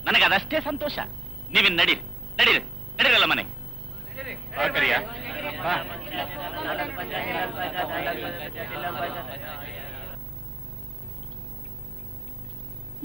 ನನಗೆ ಅದಷ್ಟೇ ಸಂತೋಷ. ನೀವಿನ್ ನಡೀರಿ ನಡೀರಿ ನಡೀರಲ್ಲ ಮನೆ.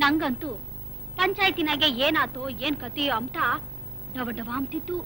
ನಂಗಂತೂ ಪಂಚಾಯತಿನಾಗೆ ಏನಾತೋ ಏನ್ ಕತೆಯೋ ಅಂತ ಡವ ಡವ ಅಂತಿತ್ತು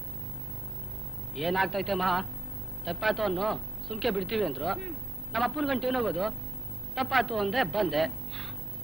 ಏನಾಗ್ತೈತೆ ಮಹಾ? ತಪ್ಪಾತು ಅನ್ನೋ ಸುಮ್ಕೆ ಬಿಡ್ತೀವಿ ಅಂದ್ರು. ನಮ್ಮ ಅಪ್ಪನ ಗಂಟೆ ಹೋಗೋದು ತಪ್ಪಾತು ಅಂದ್ರೆ ಬಂದೆ.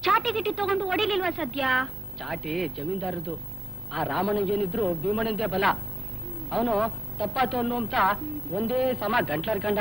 ಚಾಟಿ ಗಿಟ್ಟಿ ತಗೊಂಡು ಹೊಡಿಲಿಲ್ವಾ ಸದ್ಯ? ಚಾಟಿ ಜಮೀನ್ದಾರದು ಆ ರಾಮಣ್ಣಂಗೇನಿದ್ರು ಭೀಮಣ್ಣಂದೇ ಬಲ. ಅವನು ತಪ್ಪಾತು ಅನ್ನೋ ಅಂತ ಒಂದೇ ಸಮ ಗಂಟ್ಲರ್ಕಂಡ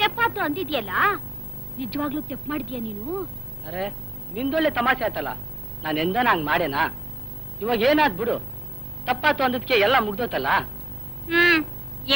ತೆಪ್ಪಾತು ಅಂದಿದ್ಯಲ್ಲ? ನಿಜವಾಗ್ಲೂ ತೆಪ್ ಮಾಡಿದ್ಯಾ ನೀನು? ಅರೆ ನಿಂದೊಳ್ಳೆ ತಮಾಷೆ ಆಯ್ತಲ್ಲ. ನಾನು ಎಂದನ ಹಂಗ್ ಮಾಡೇನಾ ಇವಾಗ ಏನಾದ್ ಬಿಡು. ತಪ್ಪಾತು ಅಂದದ್ಕೆ ಎಲ್ಲ ಮುಗ್ದೋತಲ್ಲ? ಹ್ಮ್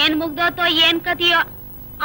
ಏನ್ ಮುಗ್ದೋತೋ ಏನ್ ಕತಿಯೋ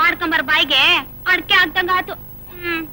ಆಡ್ಕೊಂಬರ್ ಬಾಯಿಗೆ ಅಡ್ಕೆ ಆಗ್ದಂಗ ಆತು ಹ್ಮ್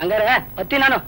ಹಂಗಾರೆ ಬತ್ತಿ ನಾನು.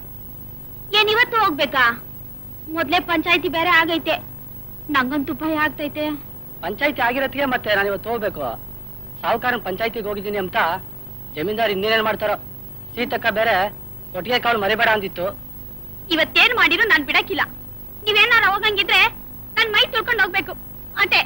ಏನ್ ಇವತ್ತು ಹೋಗ್ಬೇಕಾ? ಮೊದ್ಲೇ ಪಂಚಾಯತಿ ಬೇರೆ ಆಗೈತೆ. ನಂಗಂತೂ ಭಯ ಆಗ್ತೈತೆ. ಪಂಚಾಯತಿ ಆಗಿರತ್ತಿಗೆ ಮತ್ತೆ ನಾನು ಇವತ್ತು ಹೋಗ್ಬೇಕು. ಸಾವುಕಾರ ಪಂಚಾಯತಿಗೆ ಹೋಗಿದ್ದೀನಿ ಅಂತ ಜಮೀನ್ದಾರ್ ಇನ್ನೇನೇನ್ ಮಾಡ್ತಾರೋ? ಸೀತಕ್ಕ ಬೇರೆ ಒಟ್ಟಿಗೆ ಕಾಳು ಮರಿಬೇಡ ಅಂದಿತ್ತು. ಇವತ್ತೇನ್ ಮಾಡಿರೋ ನಾನ್ ಬಿಡಕ್ಕಿಲ್ಲ. ನೀವೇನಾರ ಹೋಗಂಗಿದ್ರೆ ನನ್ ಮೈ ತುಳ್ಕೊಂಡು ಹೋಗ್ಬೇಕು. ಅಂತೆ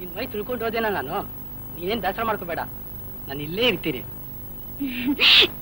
ನಿನ್ ಮೈ ತಿಳ್ಕೊಂಡು ಹೋದೇನ ನಾನು? ನೀನೇನ್ ದಸರಾ ಮಾಡ್ಕೋಬೇಡ. ನಾನು ಇಲ್ಲೇ ಇರ್ತೀನಿ.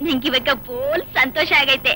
ನಂಗೆ ಇವಾಗ ಬೋಲ್ ಸಂತೋಷ ಆಗೈತೆ.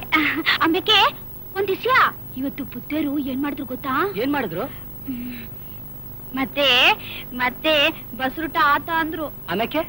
ಆಮೇಲೆ ಒಂದ್ ದಿವ್ಸ ಇವತ್ತು ಬುದ್ಧರು ಏನ್ ಮಾಡಿದ್ರು ಗೊತ್ತಾ? ಏನ್ ಮಾಡಿದ್ರು? ಮತ್ತೆ ಮತ್ತೆ ಬಸ್ರುಟ ಆತ ಅಂದ್ರು. ಆಮೇಕೆ?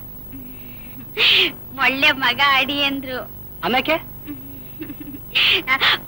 ಒಳ್ಳೆ ಮಗ ಅಡಿ ಅಂದ್ರು. ಆಮೇಕೆ?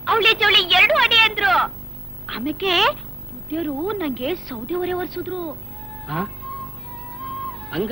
ಅವಳಿ ಚೌಳಿ ಎರಡು ಅಡಿ ಅಂದ್ರು. ಆಮೇಕೆ ಬುದ್ಧರು ನಂಗೆ ಸೌದೆ ಹೊರೆ ಒರ್ಸಿದ್ರು. ಹಂಗ?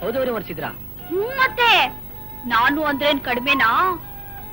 ಸೌದವರೆ ಒರ್ಸಿದ್ರ? ಹ್ಮ್ ಮತ್ತೆ? ನಾನು ಅಂದ್ರೇನ್ ಕಡಿಮೆನಾ?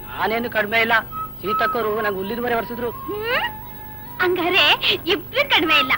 ನಾನೇನು ಕಡಿಮೆ ಇಲ್ಲ. ಸೀತಕ್ಕರು ನಂಗೆ ಹುಲ್ಲಿದವರೆ ಒರ್ಸಿದ್ರು. ಹ್ಮ್? ಹಂಗಾರೆ ಇಬ್ರು ಕಡಿಮೆ ಇಲ್ಲ.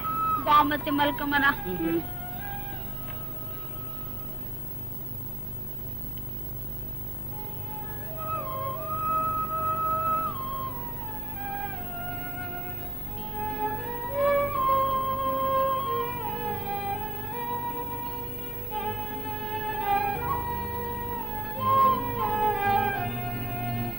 ಬಾ ಮತ್ತೆ ಮಲ್ಕಮ್ಮನ.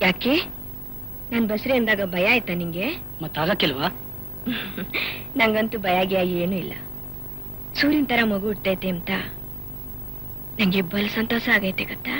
ಯಾಕೆ? ನಾನ್ ಬಸ್ರಿ ಅಂದಾಗ ಭಯ ಆಯ್ತಾ ನಿಂಗೆ? ಮತ್ತಾಗಕ್ಕಿಲ್ವಾ? ನಂಗಂತೂ ಭಯ ಏನು ಇಲ್ಲ. ಸೂರ್ಯನ್ ತರ ಮಗು ಹುಟ್ಟೈತೆ ಅಂತ ನಂಗೆ ಬಲ್ ಸಂತೋಷ ಆಗೈತೆ ಗೊತ್ತಾ?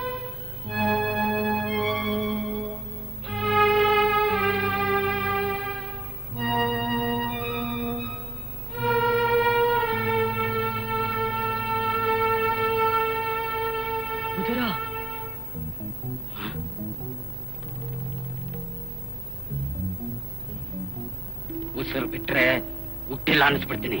ಹುಟ್ಟಿಲ್ಲ ಅನ್ನಿಸ್ಬಿಡ್ತೀನಿ.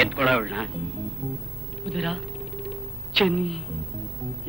ಎತ್ಕೊಳವಳನ್ನ ಉದರ ಚೆನ್ನಿ.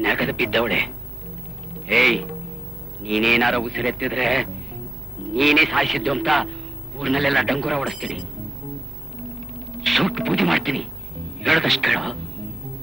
ನಗದ ಬಿದ್ದವಳೆ. ಏಯ್ ನೀನೇನಾರ ಉಸಿರೆತ್ತಿದ್ರೆ ನೀನೇ ಸಾಯಿಸಿದ್ದು ಅಂತ ಊರ್ನಲ್ಲೆಲ್ಲ ಡಂಗೂರ ಓಡಿಸ್ತೀನಿ ಸುಟ್ಟು ಪೂಜೆ ಮಾಡ್ತೀನಿ. ಹೇಳದಷ್ಟು ಕೇಳು.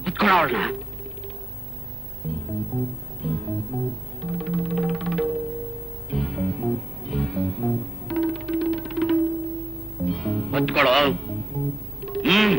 ಉತ್ಕೊಳ ಅವಳನ್ನ. ಹೊತ್ಕೊಳ್ಳೋ ಹ್ಮ್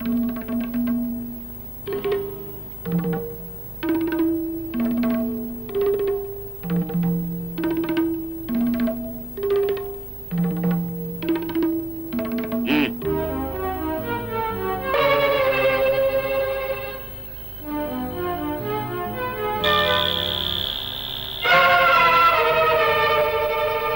ಹ್ಮ್.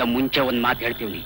ಎಸೆಯಕ್ಕಿಂತ ಮುಂಚೆ ಒಂದ್ ಮಾತು ಹೇಳ್ತೀವಿ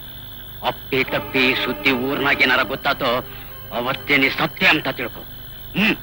ಅಪ್ಪಿ ತಪ್ಪಿ ಸುದ್ದಿ ಊರ್ನಾಗ ಏನಾರ ಗೊತ್ತಾತೋ ಅವತ್ತೇ ನೀ ಸತ್ಯ ಅಂತ ತಿಳ್ಕೊ. ಹ್ಮ್,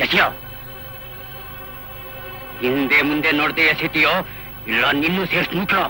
ಎಸಿಯೋ. ಹಿಂದೆ ಮುಂದೆ ನೋಡ್ದೆ ಎಸಿತೀಯೋ ಇಲ್ಲ ನಿನ್ನೂ ಸೇರ್ಸ್ ಮುಟ್ಲೋ.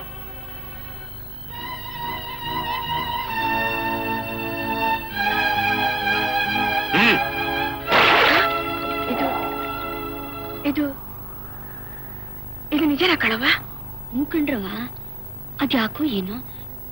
ಮೂಕಂಡ್ರವ ಏನೋ?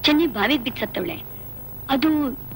ಚೆನ್ನಿ ಬಾವಿಗೆ ಬಿದ್ದು ಸತ್ತವಳೆ ಅದು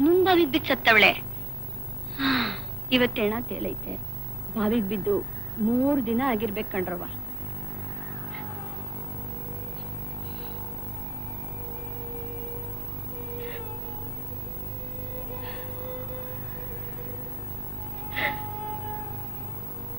ನಿಮ್ ಬಾವಿಗೆ ಬಿದ್ದು ಸತ್ತವಳೆ ಇವತ್ತೆಣ ತೇಲೈತೆ ಬಾವಿಗೆ ಬಿದ್ದು ಮೂರ್ ದಿನ ಆಗಿರ್ಬೇಕು ಕಣ್ರವ್ವ.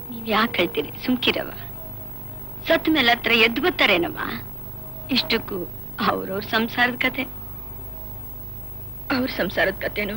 ನೀವ್ ಯಾಕೆ ಹೇಳ್ತೀರಿ? ಸುಮ್ಕಿರವ ಸತ್ ಮೇಲೆ ಹತ್ರ ಎದ್ದು ಗೊತ್ತಾರೇನವ್ವ? ಇಷ್ಟಕ್ಕೂ ಅವ್ರವ್ರ ಸಂಸಾರದ ಕತೆ. ಅವ್ರ ಸಂಸಾರದ ಕತೆನು.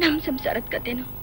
ನಮ್ ಸಂಸಾರದ ಕತೆನು.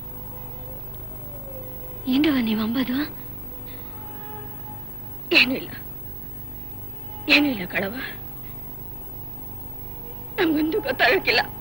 ಏನವ ನೀವ್ ಅಂಬದು? ಏನೂ ಇಲ್ಲ. ಏನೂ ಇಲ್ಲ ಕಣವ ನಮ್ಗೊಂದು ಗೊತ್ತಾಗಕ್ಕಿಲ್ಲ.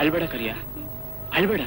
ಅಳ್ಬೇಡ ಕರಿಯ ಅಳ್ಬೇಡ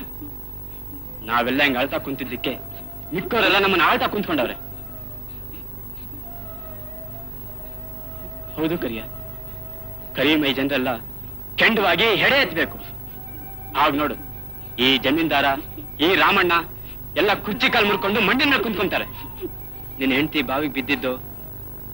ನಾವೆಲ್ಲ ಹಿಂಗ್ ಅಳ್ತಾ ಕುಂತಿದ್ದಕ್ಕೆ ಮಿಕ್ಕವರೆಲ್ಲ ನಮ್ಮನ್ನ ಆಳ್ತಾ ಕುಂತ್ಕೊಂಡವ್ರೆ. ಹೌದು ಕರಿಯ ಕರಿ ಮೈ ಜನರೆಲ್ಲ ಕೆಂಡವಾಗಿ ಹೆಡೆ ಎತ್ತಬೇಕು ಆಗ ನೋಡು, ಈ ಜಮೀನ್ದಾರ, ಈ ರಾಮಣ್ಣ ಎಲ್ಲ ಕುರ್ಚಿ ಕಾಲ್ ಮುರ್ಕೊಂಡು ಮಂಡಿನ ಕುಂತ್ಕೊಂತಾರೆ. ನಿನ್ನ ಹೆಂಡತಿ ಬಾವಿಗೆ ಬಿದ್ದಿದ್ದು,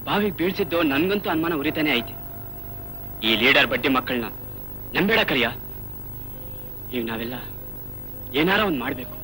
ಬಾವಿಗೆ ಬೀಳ್ಸಿದ್ದು ನನ್ಗಂತೂ ಅನುಮಾನ ಉರಿತಾನೆ ಐತಿ. ಈ ಲೀಡರ್ ಬಡ್ಡಿ ಮಕ್ಕಳನ್ನ ನಂಬೇಡ ಕರಿಯ ಈಗ ನಾವೆಲ್ಲ ಏನಾರ ಒಂದ್ ಮಾಡ್ಬೇಕು.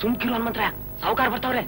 ಸುಮ್ಕಿರು ಹನುಮಂತ್ರ ಸಾವುಕಾರ ಬರ್ತಾವ್ರೆ.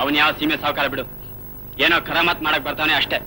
ಅವನ್ ಯಾವ ಸೀಮೆ ಸಾವುಕಾರ ಬಿಡು. ಏನೋ ಕರಾಮತ್ ಮಾಡಕ್ ಬರ್ತಾನೆ ಅಷ್ಟೇ.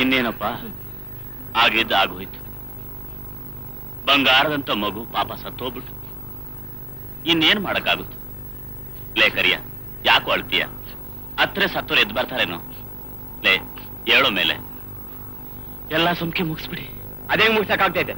ಇನ್ನೇನಪ್ಪ? ಆಗಿದ್ದ ಆಗೋಯ್ತು. ಬಂಗಾರದಂತ ಮಗು ಪಾಪ ಸತ್ತೋಗ್ಬಿಟ್ಟು ಇನ್ನೇನ್ ಮಾಡಕ್ಕಾಗುತ್ತೆ? ಲೇ ಕರಿಯ ಯಾಕೋ ಅಳ್ತೀಯ? ಹತ್ರ ಸತ್ತೋರು ಎದ್ ಬರ್ತಾರೇನೋ? ಲೇ ಹೇಳೋ ಮೇಲೆ. ಎಲ್ಲ ಸುಮ್ಕೆ ಮುಗಿಸ್ಬಿಡಿ. ಅದೇ ಮುಗ್ಸಕ್ಕಾಗ್ತೈತೆ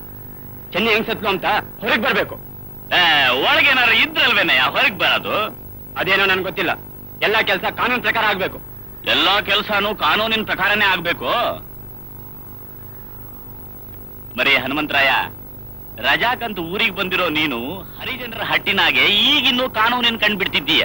ಚೆನ್ನಿ ಹೆಂಗ್ ಸತ್ಲು ಅಂತ ಹೊರಗ್ ಬರ್ಬೇಕು. ಏ, ಒಳಗೇನಾರು ಇದ್ರಲ್ವೇನಯ್ಯ? ಹೊರಗ್ ಬರೋದು? ಅದೇನೋ ನನ್ಗೆ ಗೊತ್ತಿಲ್ಲ. ಎಲ್ಲಾ ಕೆಲಸ ಕಾನೂನು ಪ್ರಕಾರ ಆಗ್ಬೇಕು. ಎಲ್ಲಾ ಕೆಲ್ಸಾನು ಕಾನೂನಿನ ಪ್ರಕಾರನೇ ಆಗ್ಬೇಕು. ಮರಿ ಹನುಮಂತರಾಯ ರಜಾಕಂತ ಊರಿಗೆ ಬಂದಿರೋ ನೀನು ಹರಿಜನರ ಹಟ್ಟಿನಾಗೆ ಈಗಿನ್ನೂ ಕಾನೂನಿನ ಕಂಡ್ಬಿಡ್ತಿದ್ದೀಯ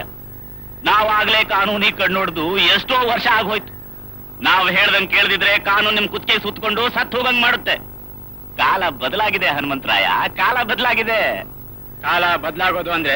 ನಾವಾಗ್ಲೇ ಕಾನೂನಿ ಕಣ್ಣೊಡ್ದು ಎಷ್ಟೋ ವರ್ಷ ಆಗೋಯ್ತು. ನಾವು ಹೇಳ್ದಂಗ್ ಕೇಳ್ದಿದ್ರೆ ಕಾನೂನು ನಿಮ್ ಕುತ್ತಿಗೆ ಸುತ್ಕೊಂಡು ಸತ್ ಹೋಗಂಗ್ ಮಾಡುತ್ತೆ. ಕಾಲ ಬದಲಾಗಿದೆ, ಹನುಮಂತರಾಯ, ಕಾಲ ಬದಲಾಗಿದೆ. ಕಾಲ ಬದಲಾಗೋದು ಅಂದ್ರೆ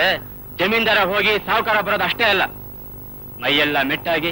ಜಮೀನ್ದಾರ ಹೋಗಿ ಸಾವುಕಾರ ಬರೋದು ಅಷ್ಟೇ ಅಲ್ಲ. ಮೈಯೆಲ್ಲ ಮೆಟ್ಟಾಗಿ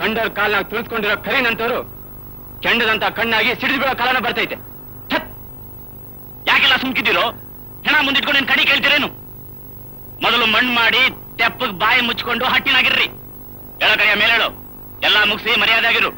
ಕಂಡರ್ ಕಾಲ್ನಾಗ ತುಳಿಸ್ಕೊಂಡಿರೋ ಕರಿನಂತವರು, ಕೆಂಡದಂತ ಕಣ್ಣಾಗಿ ಸಿಡಿದು ಬೀಳೋ ಕಾಲನ ಬರ್ತೈತೆ! ಯಾಕೆಲ್ಲ ಸುಮ್ಕಿದ್ದೀರೋ? ಹೆಣ ಮುಂದಿಟ್ಕೊಂಡು ನಿನ್ ಕಡಿ ಕೇಳ್ತೀರೇನು? ಮೊದಲು ಮಣ್ಣು ಮಾಡಿ ತೆಪ್ಪಗ್ ಬಾಯಿ ಮುಚ್ಕೊಂಡು ಹಟ್ಟಿನಾಗಿರ್ರಿ. ಹೇಳೋ ಕಡೆಯ ಮೇಲೆ ಎಲ್ಲ ಮುಗಿಸಿ ಮರ್ಯಾದೆ ಆಗಿರು.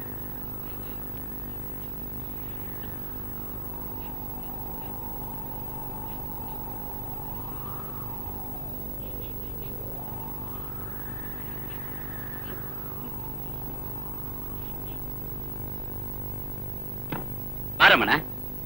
ಬಾರಮ್ಮಣ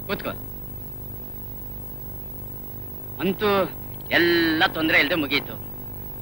ಕೂತ್ಕೋ. ಅಂತೂ ಎಲ್ಲ ತೊಂದರೆ ಇಲ್ಲದೆ ಮುಗೀತು.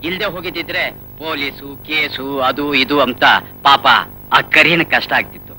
ಇಲ್ಲದೆ ಹೋಗಿದ್ದಿದ್ರೆ ಪೊಲೀಸು ಕೇಸು ಅದು ಇದು ಅಂತ ಪಾಪ ಆ ಕರಿನ ಕಷ್ಟ ಆಗ್ತಿತ್ತು.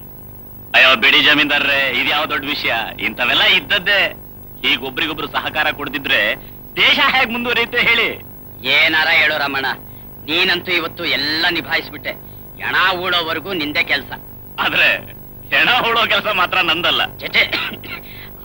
ಅಯ್ಯೋ ಬಿಡಿ ಜಮೀನ್ದಾರ್ರೆ ಇದು ಯಾವ ದೊಡ್ಡ ವಿಷಯ? ಇಂಥವೆಲ್ಲ ಇದ್ದದ್ದೇ. ಈಗ ಒಬ್ರಿಗೊಬ್ರು ಸಹಕಾರ ಕೊಡ್ದಿದ್ರೆ ದೇಶ ಹೇಗ್ ಮುಂದುವರಿಯುತ್ತೆ ಹೇಳಿ. ಏನಾರ ಹೇಳು ರಮಣ ನೀನಂತೂ ಇವತ್ತು ಎಲ್ಲ ನಿಭಾಯಿಸ್ಬಿಟ್ಟೆ. ಹೆಣ ಹೂಡೋವರೆಗೂ ನಿಂದೆ ಕೆಲಸ. ಆದ್ರೆ ಹೆಣ ಹೂಡೋ ಕೆಲಸ ಮಾತ್ರ ನಂದಲ್ಲ. ಚಟೆ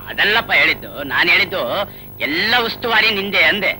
ಅದಲ್ಲಪ್ಪ ಹೇಳಿದ್ದು, ನಾನು ಹೇಳಿದ್ದು ಎಲ್ಲ ಉಸ್ತುವಾರಿ ನಿಂದೆ ಅಂದೆ.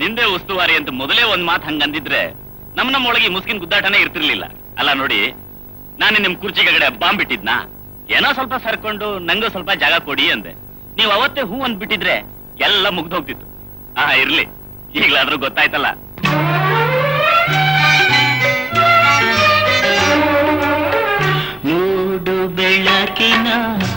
ನಿಂದೆ ಉಸ್ತುವಾರಿ ಅಂತ ಮೊದಲೇ ಒಂದ್ ಮಾತು ಹಂಗಂದಿದ್ರೆ ನಮ್ ನಮ್ಮ ಒಳಗೆ ಈ ಮುಸ್ಕಿನ ಗುದ್ದಾಟನೇ ಇರ್ತಿರ್ಲಿಲ್ಲ. ಅಲ್ಲ ನೋಡಿ, ನಾನು ನಿಮ್ ಕುರ್ಚಿ ಕಡೆ ಬಿಟ್ಟಿದ್ನ ಏನೋ ಸ್ವಲ್ಪ ಸರ್ಕೊಂಡು ನಂಗೂ ಸ್ವಲ್ಪ ಜಾಗ ಕೊಡಿ ಅಂದೆ. ನೀವು ಅವತ್ತೇ ಹೂ ಅಂದ್ಬಿಟ್ಟಿದ್ರೆ ಎಲ್ಲ ಮುಗ್ದೋಗ್ತಿತ್ತು ಆ ಇರ್ಲಿ. ಈಗ್ಲಾದ್ರೂ ಗೊತ್ತಾಯ್ತಲ್ಲ.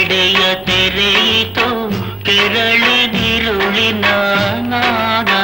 ಹೆಡೆಯ ತೆರೆಯಿತು ಕೆರಳಿದಿರುಳಿನ ನಾಗರ ಮೂಡು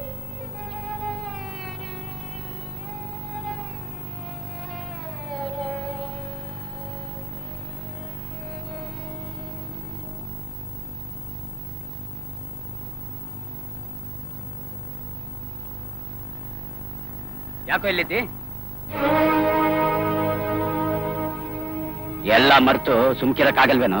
ಸುಮ್ಕಿರಕ್ಕಾಗಲ್ವೇನು?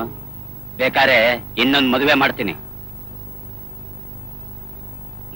ಬೇಕಾರೆ ಇನ್ನೊಂದ್ ಮದುವೆ ಮಾಡ್ತೀನಿ.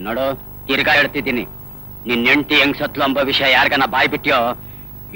ನೋಡು, ತಿರ್ಗಾ ಹೇಳ್ತಿದ್ದೀನಿ. ನಿನ್ ಹೆಂಡತಿ ಹೆಂಗ್ ಸತ್ಲು ಅಂಬೋ ವಿಷಯ ಯಾರಿಗನ ಬಾಯಿ ಬಿಟ್ಟಿಯೋ,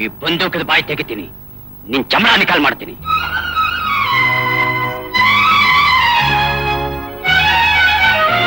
ಈ ಬಂದೂಕದ ಬಾಯಿ ತೆಗಿತೀನಿ. ನಿನ್ ಚಮಡ ನಿಕಾಲ್ ಮಾಡ್ತೀನಿ.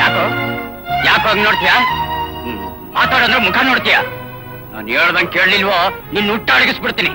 ಯಾಕೋ? ಯಾಕೋ ನೋಡ್ತೀಯಾ? ಮಾತಾಡಂದ್ರೆ ಮುಖ ನೋಡ್ತೀಯ? ನಾನು ಹೇಳ್ದಂಗೆ ಕೇಳಲಿಲ್ವೋ ನಿನ್ನ ಹುಟ್ಟ ಅಡಗಿಸ್ಬಿಡ್ತೀನಿ.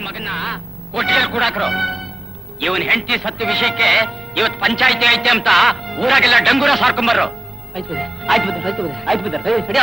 ಮಗನ್ನ ಕೊಟ್ಟಿಗೆ ಇವನ್ ಹೆಂಡತಿ ಸತ್ತು ವಿಷಯಕ್ಕೆ ಇವತ್ ಪಂಚಾಯತಿ ಐತೆ ಅಂತ ಊರಾಗೆಲ್ಲ ಡಂಗೂರ ಸಾರ್ಕೊಂಬರ್ರು ಆಯ್ತು ಆಯ್ತು ಆಯ್ತು ಆಯ್ತು ಬಿಡಿ.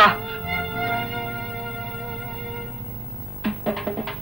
Thank you.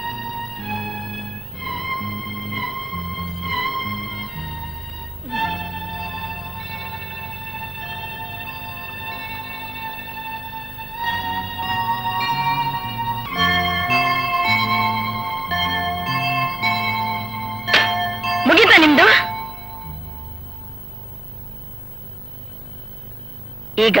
ಈಗ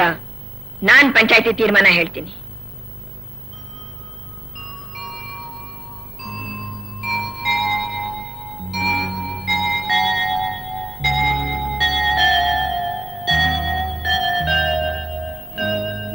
ನಾನ್ ಪಂಚಾಯತಿ ತೀರ್ಮಾನ ಹೇಳ್ತೀನಿ.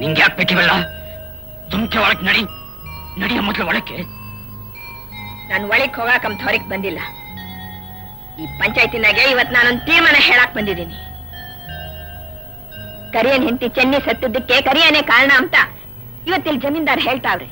ನಿಂಗೆ ಯಾಕೆ ಬೇಕಿವಲ್ಲ ಸುಮ್ಕೆ ಒಳಕ್ ನಡಿ ನಡಿಯ ಮೊದಲು ಒಳಕ್ಕೆ. ನಾನು ಒಳಗ್ ಹೋಗಾಕ ಹೊರಗ್ ಬಂದಿಲ್ಲ. ಈ ಪಂಚಾಯತಿನಾಗೆ ಇವತ್ ನಾನೊಂದು ತೀರ್ಮಾನ ಹೇಳಕ್ ಬಂದಿದ್ದೀನಿ. ಕರಿಯನ್ ಹೆಂಡತಿ ಚೆನ್ನಿ ಸತ್ತದಕ್ಕೆ ಕರಿಯನೇ ಕಾರಣ ಅಂತ ಇವತ್ತಿಲ್ ಜಮೀನ್ದಾರ್ ಹೇಳ್ತಾವ್ರಿ.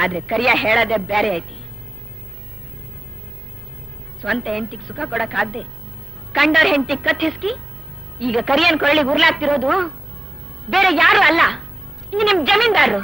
ಆದ್ರೆ ಕರಿಯ ಹೇಳದೆ ಬೇರೆ ಐತಿ. ಸ್ವಂತ ಹೆಂಡತಿಗ್ ಸುಖ ಕೊಡಕ್ಕಾಗ್ದೆ ಕಂಡವ್ರ ಹೆಂಡತಿ ಕತ್ತಿಸ್ಕಿ ಈಗ ಕರಿಯನ್ ಕೊರಳಿ ಉರ್ಲಾಗ್ತಿರೋದು ಬೇರೆ ಯಾರು ಅಲ್ಲ ಇನ್ನು ನಿಮ್ ಜಮೀನ್ದಾರರು.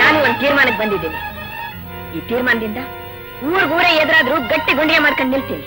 ನಾನು ಒಂದು ತೀರ್ಮಾನಕ್ಕೆ ಬಂದಿದ್ದೀನಿ. ಈ ತೀರ್ಮಾನದಿಂದ ಊರ್ಗೂರೇ ಎದುರಾದ್ರೂ ಗಟ್ಟಿ ಗುಂಡಿಯ ಮಾಡ್ಕೊಂಡು ನಿಲ್ತೀನಿ.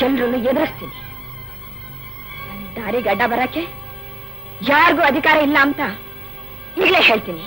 ಜನರನ್ನು ಎದುರಿಸ್ತೀನಿ. ದಾರಿಗೆ ಅಡ್ಡ ಬರಕ್ಕೆ ಯಾರಿಗೂ ಅಧಿಕಾರ ಇಲ್ಲ ಅಂತ ಈಗಲೇ ಹೇಳ್ತೀನಿ.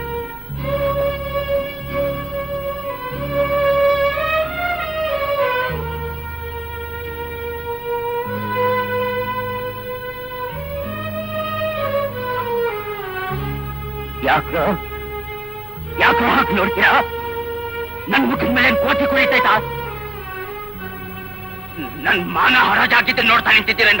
ನನ್